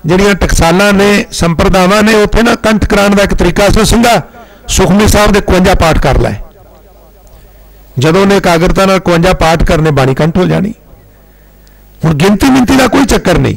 ਜਿਹੜੀਆਂ ਟਕਸਾਲਾਂ ਨੇ, ਸੰਪਰਦਾਵਾਂ ਨੇ, ਉੱਥੇ ਨਾ ਕੰਠ ਕਰਾਉਣ ਦਾ ਇੱਕ ਤਰੀਕਾ ਸੀ, ਸਿੰਘਾ ਸੁਖਮਨੀ ਸਾਹਿਬ ਦੇ 51 ਪਾਠ ਕਰ ਲੈ। ਜਦੋਂ ਉਹਨੇ ਇਕਾਗਰਤਾ ਨਾਲ 51 ਪਾਠ ਕਰਨੇ ਬਾਣੀ ਕੰਠ ਹੋ ਜਾਣੀ। ਹੁਣ ਗਿਣਤੀ ਮਿੰਤੀ ਦਾ ਕੋਈ ਚੱਕਰ ਨਹੀਂ,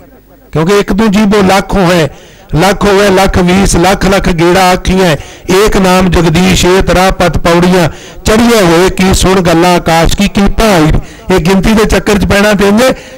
ਕਿਉਂਕਿ ਇੱਕ ਤੋਂ ਜੀਵੋ ਲੱਖ ਹੋਏ, ਲੱਖ ਹੋਵੇ ਲੱਖ 20 ਲੱਖ ਲੱਖ ਗੇੜਾ ਆਖੀਆਂ, ਏਕ ਨਾਮ ਜਗਦੀਸ਼, ਏ ਤਰਾ ਪਤ ਪੌੜੀਆਂ ਚੜੀਆਂ ਹੋਏ, ਕੀ ਸੁਣ ਗੱਲਾਂ ਆਕਾਸ਼, ਕੀ ਕੀ ਭਾਈ ਇਹ ਗਿਣਤੀ ਦੇ ਚੱਕਰ 'ਚ ਪੈਣਾ ਤੇ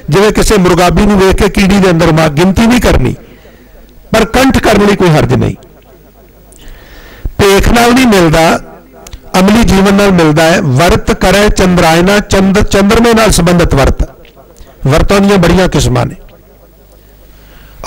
ਜਿਵੇਂ ਕਿਸੇ ਮੁਰਗਾਬੀ ਨੂੰ ਵੇਖ ਕੇ ਕੀੜੀ ਦੇ ਅੰਦਰ ਮਾ ਗਿਣਤੀ ਨਹੀਂ ਕਰਨੀ। ਪਰ ਕੰਠ ਕਰਨ ਲਈ ਕੋਈ ਹਰਜ ਨਹੀਂ। ਭੇਖ ਨਾਲ ਨਹੀਂ ਮਿਲਦਾ ਅਮਲੀ ਜੀਵਨ ਨਾਲ ਮਿਲਦਾ ਹੈ। ਵਰਤ ਕਰੇ ਚੰਦਰਾਇਨਾ ਚੰਦਰ ਚੰਦਰਮੇ ਨਾਲ ਸੰਬੰਧਿਤ ਵਰਤ। ਵਰਤਾਂ ਦੀਆਂ ਬੜੀਆਂ ਕਿਸਮਾਂ ਨੇ।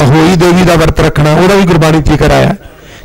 ਅਹੋਈ ਦੇਵੀ ਦਾ ਵਰਤ ਰੱਖਣਾ, ਉਹਦਾ ਵੀ ਗੁਰਬਾਣੀ ਜ਼ਿਕਰ ਆਇਆ।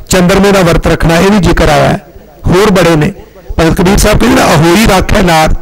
ਚੰਦਰਮੇ ਦਾ ਵਰਤ ਰੱਖਣਾ, ਇਹ ਵੀ ਜ਼ਿਕਰ ਆਇਆ। ਹੋਰ ਬੜੇ ਨੇ। ਭਗਤ ਕਬੀਰ ਸਾਹਿਬ ਕਹਿੰਦੇ ਅਹੋਈ ਰੱਖੇ ਨਾਰ।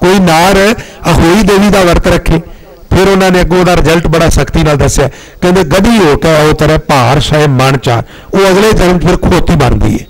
ਕੋਈ ਨਾਰ ਅਹੋਈ ਦੇਵੀ ਦਾ ਵਰਤ ਰੱਖੇ। ਫਿਰ ਉਹਨਾਂ ਨੇ ਅੱਗੋਂ ਦਾ ਰਿਜ਼ਲਟ ਬੜਾ ਸਖਤੀ ਨਾਲ ਦੱਸਿਆ। ਕਹਿੰਦੇ, ਗਧੀ ਹੋ ਕੇ ਉਹ ਤਰ੍ਹਾਂ ਭਾਰ ਸਹਿ ਮਨ ਚਾ ਉਹ ਅਗਲੇ ਜਨਮ ਫਿਰ ਖੋਤੀ ਬਣਦੀ ਹੈ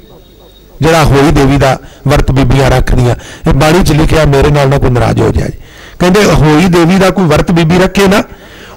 ਜਿਹੜਾ ਹੋਈ ਦੇਵੀ ਦਾ ਵਰਤ ਬੀਬੀਆਂ ਰੱਖਦੀਆਂ। ਇਹ ਬਾਣੀ 'ਚ ਲਿਖਿਆ, ਮੇਰੇ ਨਾਲ ਨਾ ਕੋਈ ਨਾਰਾਜ਼ ਹੋ ਜਾਏ। ਕਹਿੰਦੇ ਹੋਈ ਦੇਵੀ ਦਾ ਕੋਈ ਵਰਤ ਬੀਬੀ ਰੱਖੇ ਨਾ,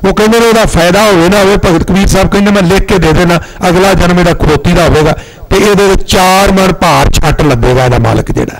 ਉਹ ਕਹਿੰਦੇ ਨੇ ਉਹਦਾ ਫਾਇਦਾ ਹੋਵੇ ਨਾ ਹੋਵੇ, ਭਗਤ ਕਬੀਰ ਸਾਹਿਬ ਕਹਿੰਦੇ, ਮੈਂ ਲਿਖ ਕੇ ਦੇ ਦੇਣਾ, ਅਗਲਾ ਜਨਮ ਇਹਦਾ ਖੋਤੀ ਦਾ ਹੋਵੇਗਾ ਤੇ ਇਹਦੇ ਵਿੱਚ ਚਾਰ ਮਣ ਭਾਰ ਛੱਟ ਲੱਗੇਗਾ ਇਹਦਾ ਮਾਲਕ ਜਿਹੜਾ।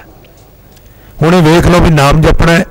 ਹੁਣ ਇਹ ਵੇਖ ਲਓ ਵੀ ਨਾਮ ਜਪਣਾ ਹੈ,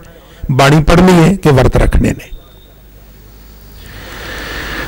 ਬਾਣੀ ਪੜ੍ਹਨੀ ਹੈ ਕਿ ਵਰਤ ਰੱਖਣੇ ਨੇ।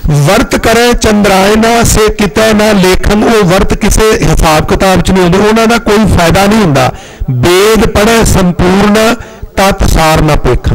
ਵਰਤ ਕਰੇ ਚੰਦਰਾਇਨਾ ਸੇ ਕਿਤੇ ਨਾ ਲੇਖਨ, ਉਹ ਵਰਤ ਕਿਸੇ ਹਿਸਾਬ ਕਿਤਾਬ ਚ ਨਹੀਂ ਹੁੰਦੇ, ਉਹਨਾਂ ਦਾ ਕੋਈ ਫਾਇਦਾ ਨਹੀਂ ਹੁੰਦਾ। ਵੇਦ ਪੜ੍ਹੇ ਸੰਪੂਰਨ, ਤਤ ਸਾਰ ਨਾ ਪੇਖ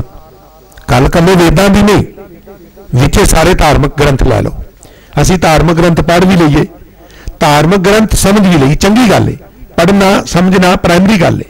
ਕੱਲ ਕੱਲੇ ਵੇਦਾਂ ਦੀ ਨਹੀਂ, ਵਿੱਚੇ ਸਾਰੇ ਧਾਰਮਿਕ ਗ੍ਰੰਥ ਲੈ ਲਓ। ਅਸੀਂ ਧਾਰਮਿਕ ਗ੍ਰੰਥ ਪੜ੍ਹ ਵੀ ਲਈਏ। ਧਾਰਮਿਕ ਗ੍ਰੰਥ ਸਮਝ ਵੀ ਲਈ, ਚੰਗੀ ਗੱਲ ਹੈ ਪੜ੍ਹਨਾ, ਸਮਝਣਾ ਪ੍ਰਾਇਮਰੀ ਗੱਲ ਏ।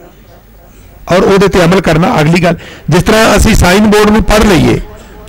ਔਰ ਉਹਦੇ ਤੇ ਅਮਲ ਕਰਨਾ ਅਗਲੀ ਗੱਲ। ਜਿਸ ਤਰ੍ਹਾਂ ਅਸੀਂ ਸਾਈਨ ਬੋਰਡ ਨੂੰ ਪੜ੍ਹ ਲਈਏ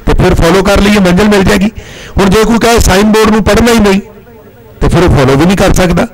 ਤੇ ਫਿਰ ਫੋਲੋ ਕਰ ਲਈਏ, ਮੰਜ਼ਿਲ ਮਿਲ ਜਾਏਗੀ। ਹੁਣ ਜੇ ਕੋਈ ਕਹੇ ਸਾਈਨ ਬੋਰਡ ਨੂੰ ਪੜ੍ਹਨਾ ਹੀ ਨਹੀਂ, ਤੇ ਫਿਰ ਉਹ ਫੋਲੋ ਵੀ ਨਹੀਂ ਕਰ ਸਕਦਾ।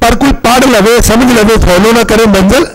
ਪਰ ਕੋਈ ਪੜ੍ਹ ਲਵੇ, ਸਮਝ ਲਵੇ ਫੋਲੋ ਨਾ ਕਰੇ, ਮੰਜ਼ਿਲ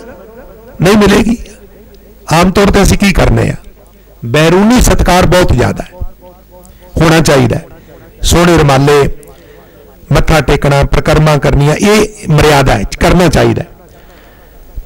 ਨਹੀਂ ਮਿਲੇਗੀ। ਆਮ ਤੌਰ ਤੇ ਅਸੀਂ ਕੀ ਕਰਨੇ ਆ? ਬੈਰੂਨੀ ਸਤਕਾਰ ਬਹੁਤ ਜ਼ਿਆਦਾ ਹੈ, ਹੋਣਾ ਚਾਹੀਦਾ ਸੋਹਣੇ ਰਮਾਲੇ, ਮੱਥਾ ਟੇਕਣਾ, ਪ੍ਰਕਰਮਾ ਕਰਨੀਆਂ, ਇਹ ਮਰਿਆਦਾ ਹੈ, ਕਰਨਾ ਚਾਹੀਦਾ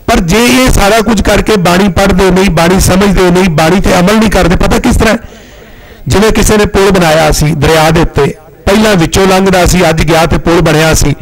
ਪਰ ਜੇ ਇਹ ਸਾਰਾ ਕੁਝ ਕਰਕੇ ਬਾਣੀ ਪੜ੍ਹਦੇ ਨਹੀਂ, ਬਾਣੀ ਸਮਝਦੇ ਨਹੀਂ, ਬਾਣੀ ਤੇ ਅਮਲ ਨਹੀਂ ਕਰਦੇ, ਪਤਾ ਕਿਸ ਤਰ੍ਹਾਂ ਜਿਵੇਂ ਕਿਸੇ ਨੇ ਪੁਲ ਬਣਾਇਆ ਸੀ ਦਰਿਆ ਦੇ ਉੱਤੇ, ਪਹਿਲਾਂ ਵਿੱਚੋਂ ਲੰਘਦਾ ਸੀ, ਅੱਜ ਗਿਆ ਤੇ ਪੁਲ ਬਣਿਆ ਸੀ।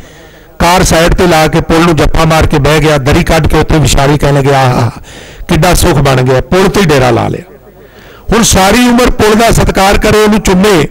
ਕਾਰ ਸਾਈਡ ਤੇ ਲਾ ਕੇ ਪੁਲ ਨੂੰ ਜੱਫਾ ਮਾਰ ਕੇ ਬਹਿ ਗਿਆ, ਦਰੀ ਕੱਢ ਕੇ ਉੱਥੇ ਵਿਸ਼ਾਰੀ ਕਹਿਣ ਲੱਗਿਆ, ਆਹ ਕਿੱਡਾ ਸੁਖ ਬਣ ਗਿਆ, ਪੁਲ ਤੇ ਡੇਰਾ ਲਾ ਲਿਆ। ਹੁਣ ਸਾਰੀ ਉਮਰ ਪੁਲ ਦਾ ਸਤਕਾਰ ਕਰੇ, ਉਹਨੂੰ ਚੁੰਮੇ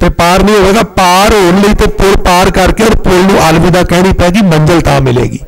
ਤੇ ਪਾਰ ਨਹੀਂ ਹੋਵੇਗਾ, ਪਾਰ ਹੋਣ ਲਈ ਤੇ ਪੁਲ ਪਾਰ ਕਰਕੇ ਔਰ ਪੁਲ ਨੂੰ ਅਲਵਿਦਾ ਕਹਿਣੀ ਪੈਗੀ ਮੰਜ਼ਲ ਤਾਂ ਮਿਲੇਗੀ।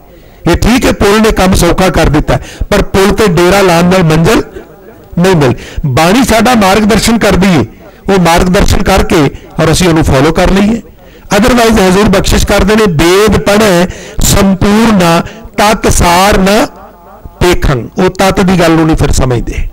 ਇਹ ਠੀਕ ਹੈ, ਪੁਲ ਨੇ ਕੰਮ ਸੌਖਾ ਕਰ ਦਿੱਤਾ, ਪਰ ਪੁਲ ਤੇ ਡੇਰਾ ਲਾਉਣ ਨਾਲ ਮੰਜ਼ਲ ਨਹੀਂ ਮਿਲ। ਬਾਣੀ ਸਾਡਾ ਮਾਰਗਦਰਸ਼ਨ ਕਰਦੀ ਏ। ਉਹ ਮਾਰਗਦਰਸ਼ਨ ਕਰਕੇ ਔਰ ਅਸੀਂ ਉਹਨੂੰ ਫੋਲੋ ਕਰ ਲਈਏ। ਅਦਰਵਾਈਜ਼ ਹਜ਼ੂਰ ਬਖਸ਼ਿਸ਼ ਕਰਦੇ ਨੇ ਵੇਦ ਪੜ੍ਹੈ, ਸੰਪੂਰਨ ਤਤ ਸਾਰ ਨਾ ਦੇਖਣ ਉਹ ਤਤ ਦੀ ਗੱਲ ਨੂੰ ਨਹੀਂ ਫਿਰ ਸਮਝਦੇ।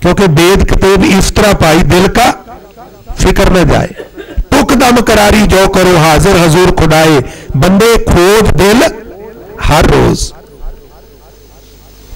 ਕਿਉਂਕਿ ਵੇਦ ਕਿਤਾਬ ਇਸ ਤਰ੍ਹਾਂ ਪਾਈ, ਦਿਲ ਕਾ ਫਿਕਰ ਨਾ ਜਾਏ। ਤੁਕਦਮ ਕਰਾਰੀ ਜੋ ਕਰੋ ਹਾਜ਼ਰ, ਹਜ਼ੂਰ ਖੁਦਾਏ। ਬੰਦੇ ਖੋਜ ਦਿਲ ਹਰ ਰੋਜ਼।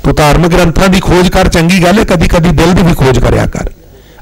ਤੂੰ ਧਾਰਮਿਕ ਗ੍ਰੰਥਾਂ ਦੀ ਖੋਜ ਕਰ, ਚੰਗੀ ਗੱਲ ਹੈ ਕਦੀ ਕਦੀ ਦਿਲ ਦੀ ਵੀ ਖੋਜ ਕਰਿਆ ਕਰ,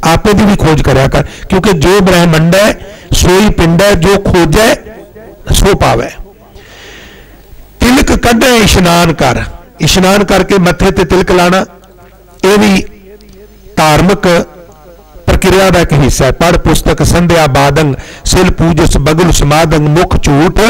ਆਪੇ ਦੀ ਵੀ ਖੋਜ ਕਰਿਆ ਕਰ, ਕਿਉਂਕਿ ਜੋ ਬ੍ਰਹਿਮੰਡ ਹੈ, ਸੋਈ ਪਿੰਡ ਹੈ, ਜੋ ਖੋਜੈ ਸੋ ਪਾਵੇ। ਤਿਲਕ ਕੱਢੇ, ਇਸ਼ਨਾਨ ਕਰ, ਇਸ਼ਨਾਨ ਕਰਕੇ ਮੱਥੇ ਤੇ ਤਿਲਕ ਲਾਣਾ, ਇਹ ਵੀ ਧਾਰਮਿਕ ਪ੍ਰਕਿਰਿਆ ਦਾ ਇੱਕ ਹਿੱਸਾ ਹੈ। ਪੜ ਪੁਸਤਕ, ਸੰਧਿਆ ਬਾਦੰ ਸਿਲ, ਪੂਜਸ, ਬਗਲ ਸਮਾਦੰ ਮੁਖ ਝੂਠ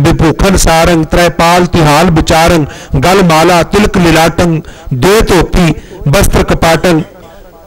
ਵਿਭੂਖਨ ਸਾਰੰਗ, ਤ੍ਰੈਪਾਲ, ਤਿਹਾਲ ਵਿਚਾਰੰ ਗਲ, ਮਾਲਾ, ਤਿਲਕ ਲਿਲਾਟੰ ਦੇ ਧੋਤੀ ਵਸਤਰ ਕਪਾਟੰ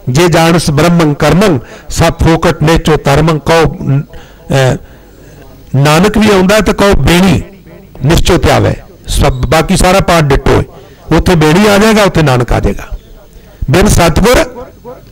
ਜੇ ਜਾਣਸ ਬ੍ਰਹਮੰ ਕਰਮੰ, ਸਭ ਫੋਕਟ ਨੇਚੋ ਧਰਮੰ, ਕਉ ਨਾਨਕ ਵੀ ਆਉਂਦਾ ਤਾਂ ਕਉ ਬੇਣੀ, ਨਿਸ਼ਚੋ ਤੇ ਆਵੇ ਸਭ, ਬਾਕੀ ਸਾਰਾ ਪਾਠ ਡਿੱਟੋ ਹੈ ਉੱਥੇ ਬੇਣੀ ਆ ਜਾਏਗਾ, ਉੱਥੇ ਨਾਨਕ ਆ ਜਾਏਗਾ। ਬਿਨ ਸਤਗੁਰ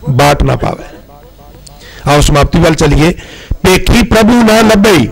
ਬਾਟ ਨਾ ਪਾਵੇ। ਆਓ ਸਮਾਪਤੀ ਵੱਲ ਚਲੀਏ। ਪੇਖੀ ਪ੍ਰਭੂ ਨਾ ਲੱਭਈ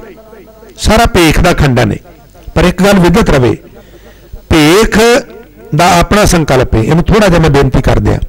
ਸਾਰਾ ਭੇਖ ਦਾ ਖੰਡਨ ਹੈ ਪਰ ਇੱਕ ਗੱਲ ਵਿਦਤ ਰਵੇ, ਭੇਖ ਦਾ ਆਪਣਾ ਸੰਕਲਪ ਹੈ ਇਹਨੂੰ ਥੋੜਾ ਜਿਹਾ ਮੈਂ ਬੇਨਤੀ ਕਰ ਦਿਆਂ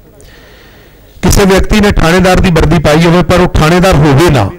ਕਿਸੇ ਵਿਅਕਤੀ ਨੇ ਥਾਣੇਦਾਰ ਦੀ ਵਰਦੀ ਪਾਈ ਹੋਵੇ, ਪਰ ਉਹ ਥਾਣੇਦਾਰ ਹੋਵੇ ਨਾ,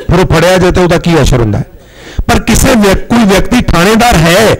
ਫਿਰ ਉਹ ਫੜਿਆ ਜਾਏ ਤੇ ਉਹਦਾ ਕੀ ਅਸਰ ਹੁੰਦਾ ਹੈ? ਪਰ ਕਿਸੇ ਕੋਈ ਵਿਅਕਤੀ ਥਾਣੇਦਾਰ ਹੈ,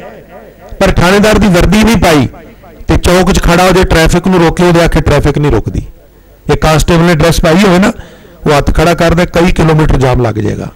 ਪਰ ਥਾਣੇਦਾਰ ਦੀ ਵਰਦੀ ਨਹੀਂ ਪਾਈ, ਤੇ ਚੌਕ 'ਚ ਖੜਾ ਹੋ ਜੇ ਟ੍ਰੈਫਿਕ ਨੂੰ ਰੋਕੇ, ਉਹਦੇ ਆਖੇ ਟ੍ਰੈਫਿਕ ਨਹੀਂ ਰੁਕਦੀ। ਇਹ ਕਾਂਸਟੇਬਲ ਨੇ ਡਰੈਸ ਪਾਈ ਹੋਵੇ ਨਾ, ਉਹ ਹੱਥ ਖੜਾ ਕਰਦਾ ਕਈ ਕਿਲੋਮੀਟਰ ਜਾਮ ਲੱਗ ਜਾਏਗਾ।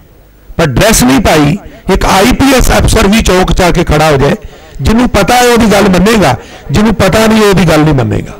ਪਰ ਡਰੈਸ ਨਹੀਂ ਪਾਈ ਇੱਕ ਆਈਪੀਐਸ ਅਫਸਰ ਵੀ ਚੌਕ 'ਚ ਕੇ ਖੜਾ ਹੋ ਜਾਏ, ਜਿਹਨੂੰ ਪਤਾ ਹੈ ਉਹਦੀ ਗੱਲ ਮੰਨੇਗਾ, ਜਿਹਨੂੰ ਪਤਾ ਨਹੀਂ ਉਹਦੀ ਗੱਲ ਨਹੀਂ ਮੰਨੇਗਾ।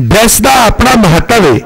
ਡਰੈਸ ਦਾ ਆਪਣਾ ਮਹੱਤਵ ਹੈ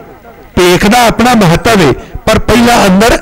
ਭੇਖ ਦਾ ਆਪਣਾ ਮਹੱਤਵ ਹੈ ਪਰ ਪਹਿਲਾਂ ਅੰਦਰ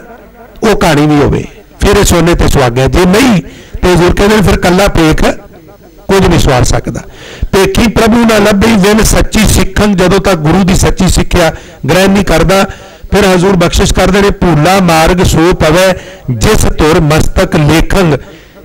ਉਹ ਕਹਾਣੀ ਵੀ ਹੋਵੇ, ਫਿਰ ਇਹ ਸੋਨੇ ਤੇ ਸੁਆਗਿਆ ਜੇ ਨਹੀਂ, ਤੇ ਹਜ਼ੂਰ ਕਹਿੰਦੇ ਫਿਰ ਕੱਲਾ ਭੇਖ ਕੁਝ ਨਹੀਂ ਸਵਾਰ ਸਕਦਾ। ਭੇਖੀ ਪ੍ਰਭੂ ਨਾਲ ਲੱਭੀ, ਵਿਨ ਸੱਚੀ ਸਿੱਖਣ, ਜਦੋਂ ਤੱਕ ਗੁਰੂ ਦੀ ਸੱਚੀ ਸਿੱਖਿਆ ਗ੍ਰਹਿਣ ਨਹੀਂ ਕਰਦਾ ਫਿਰ ਹਜ਼ੂਰ ਬਖਸ਼ਿਸ਼ ਕਰਦੇ ਨੇ ਭੂਲਾ ਮਾਰਗ ਸੋ ਪਵੇ, ਜਿਸ ਤੁਰ ਮਸਤਕ ਲੇਖੰਗ।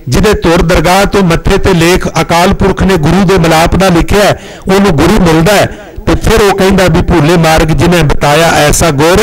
ਜਿਹਦੇ ਤੁਰ ਦਰਗਾਹ ਤੋਂ ਮੱਥੇ ਤੇ ਲੇਖ ਅਕਾਲ ਪੁਰਖ ਨੇ ਗੁਰੂ ਦੇ ਮਲਾਪ ਦਾ ਲਿਖਿਆ ਉਹਨੂੰ ਗੁਰੂ ਮਿਲਦਾ ਹੈ। ਤੇ ਫਿਰ ਉਹ ਕਹਿੰਦਾ ਵੀ ਭੂਲੇ ਮਾਰਗ ਜਿਹਨੇ ਬਤਾਇਆ ਐਸਾ ਗੁਰ।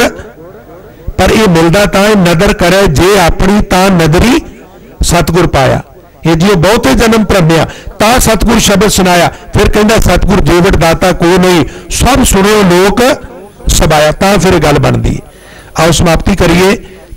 ਪਰ ਇਹ ਮਿਲਦਾ ਤਾਂ ਇਹ ਨਦਰ ਕਰੇ, ਜੇ ਆਪਣੀ ਤਾਂ ਨਦਰੀ ਸਤਗੁਰ ਪਾਇਆ। ਇਹ ਜਿਉ ਬਹੁਤੇ ਜਨਮ ਭਰਮਿਆ, ਤਾਂ ਸਤਗੁਰ ਸ਼ਬਦ ਸੁਨਾਇਆ ਫਿਰ ਕਹਿੰਦਾ, ਸਤਗੁਰ ਜੀਵਟ ਦਾਤਾ ਕੋਈ ਨਹੀਂ? ਸਭ ਸੁਣਿਓ ਲੋਕ ਸਬਾਇਆ ਤਾਂ ਫਿਰ ਗੱਲ ਬਣਦੀ ਹੈ। ਆਓ ਸਮਾਪਤੀ ਕਰੀਏ।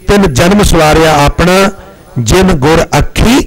ਤਿੰਨ ਜਨਮ ਸਵਾਰਿਆ ਆਪਣਾ, ਜਿਨ ਗੁਰ ਅੱਖੀ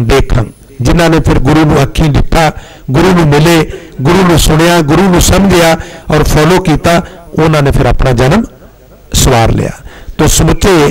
ਦੇਖਣ। ਜਿਨ੍ਹਾਂ ਨੇ ਫਿਰ ਗੁਰੂ ਨੂੰ ਅੱਖੀ ਦਿੱਤਾ, ਗੁਰੂ ਨੂੰ ਮਿਲੇ, ਗੁਰੂ ਨੂੰ ਸੁਣਿਆ, ਗੁਰੂ ਨੂੰ ਸਮਝਿਆ ਔਰ ਫੋਲੋ ਕੀਤਾ, ਉਹਨਾਂ ਨੇ ਫਿਰ ਆਪਣਾ ਜਨਮ ਸਵਾਰ ਲਿਆ। ਤੋ ਸਮੁੱਚੇ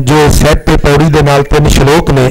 ਜੋ ਸੈਟ ਤੇ ਪੌੜੀ ਦੇ ਨਾਲ ਤਿੰਨ ਸ਼ਲੋਕ ਨੇ,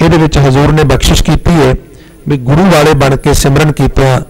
ਇਹਦੇ ਵਿੱਚ ਹਜ਼ੂਰ ਨੇ ਬਖਸ਼ਿਸ਼ ਕੀਤੀ ਹੈ ਵੀ ਗੁਰੂ ਵਾਲੇ ਬਣ ਕੇ ਸਿਮਰਨ ਕੀਤਿਆਂ,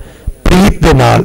ਪ੍ਰੀਤ ਦੇ ਨਾਲ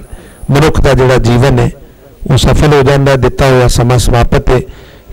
ਮਨੁੱਖ ਦਾ ਜਿਹੜਾ ਜੀਵਨ ਹੈ, ਉਹ ਸਫਲ ਹੋ ਜਾਂਦਾ, ਦਿੱਤਾ ਹੋਇਆ ਸਮਾਂ ਸਮਾਪਤ ਹੈ।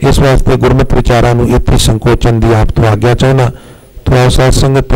ਇਸ ਵਾਸਤੇ ਗੁਰਮਤਿ ਵਿਚਾਰਾਂ ਨੂੰ ਇੱਥੇ ਸੰਕੋਚਨ ਦੀ ਆਪ ਤੋਂ ਆਗਿਆ ਚਾਹੁੰਦਾ। ਤੋ ਸਾਧ ਸੰਗਤ।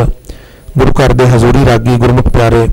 ਗੁਰੂ ਘਰ ਦੇ ਹਜ਼ੂਰੀ ਰਾਗੀ ਗੁਰਮੁਖ ਪਿਆਰੇ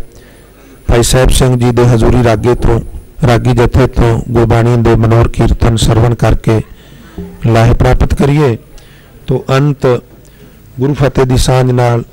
ਭਾਈ ਸਾਹਿਬ ਸਿੰਘ ਜੀ ਦੇ ਹਜ਼ੂਰੀ ਰਾਗੇ ਤੋਂ, ਰਾਗੀ ਜਥੇ ਤੋਂ ਗੁਰਬਾਣੀ ਦੇ ਮਨੋਰ ਕੀਰਤਨ ਸਰਵਣ ਕਰਕੇ ਲਾਹੇ ਪ੍ਰਾਪਤ ਕਰੀਏ। ਤੋਂ ਅੰਤ ਗੁਰੂ ਫਤਿਹ ਦੀ ਸਾਂਝ ਨਾਲ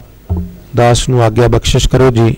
ਦਾਸ ਨੂੰ ਆਗਿਆ ਬਖਸ਼ਿਸ਼ ਕਰੋ ਜੀ।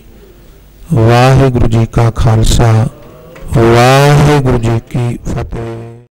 ਵਾਹਿਗੁਰੂ ਜੀ ਕਾ ਖਾਲਸਾ। ਵਾਹਿਗੁਰੂ ਜੀ ਕੀ ਫਤਿਹ।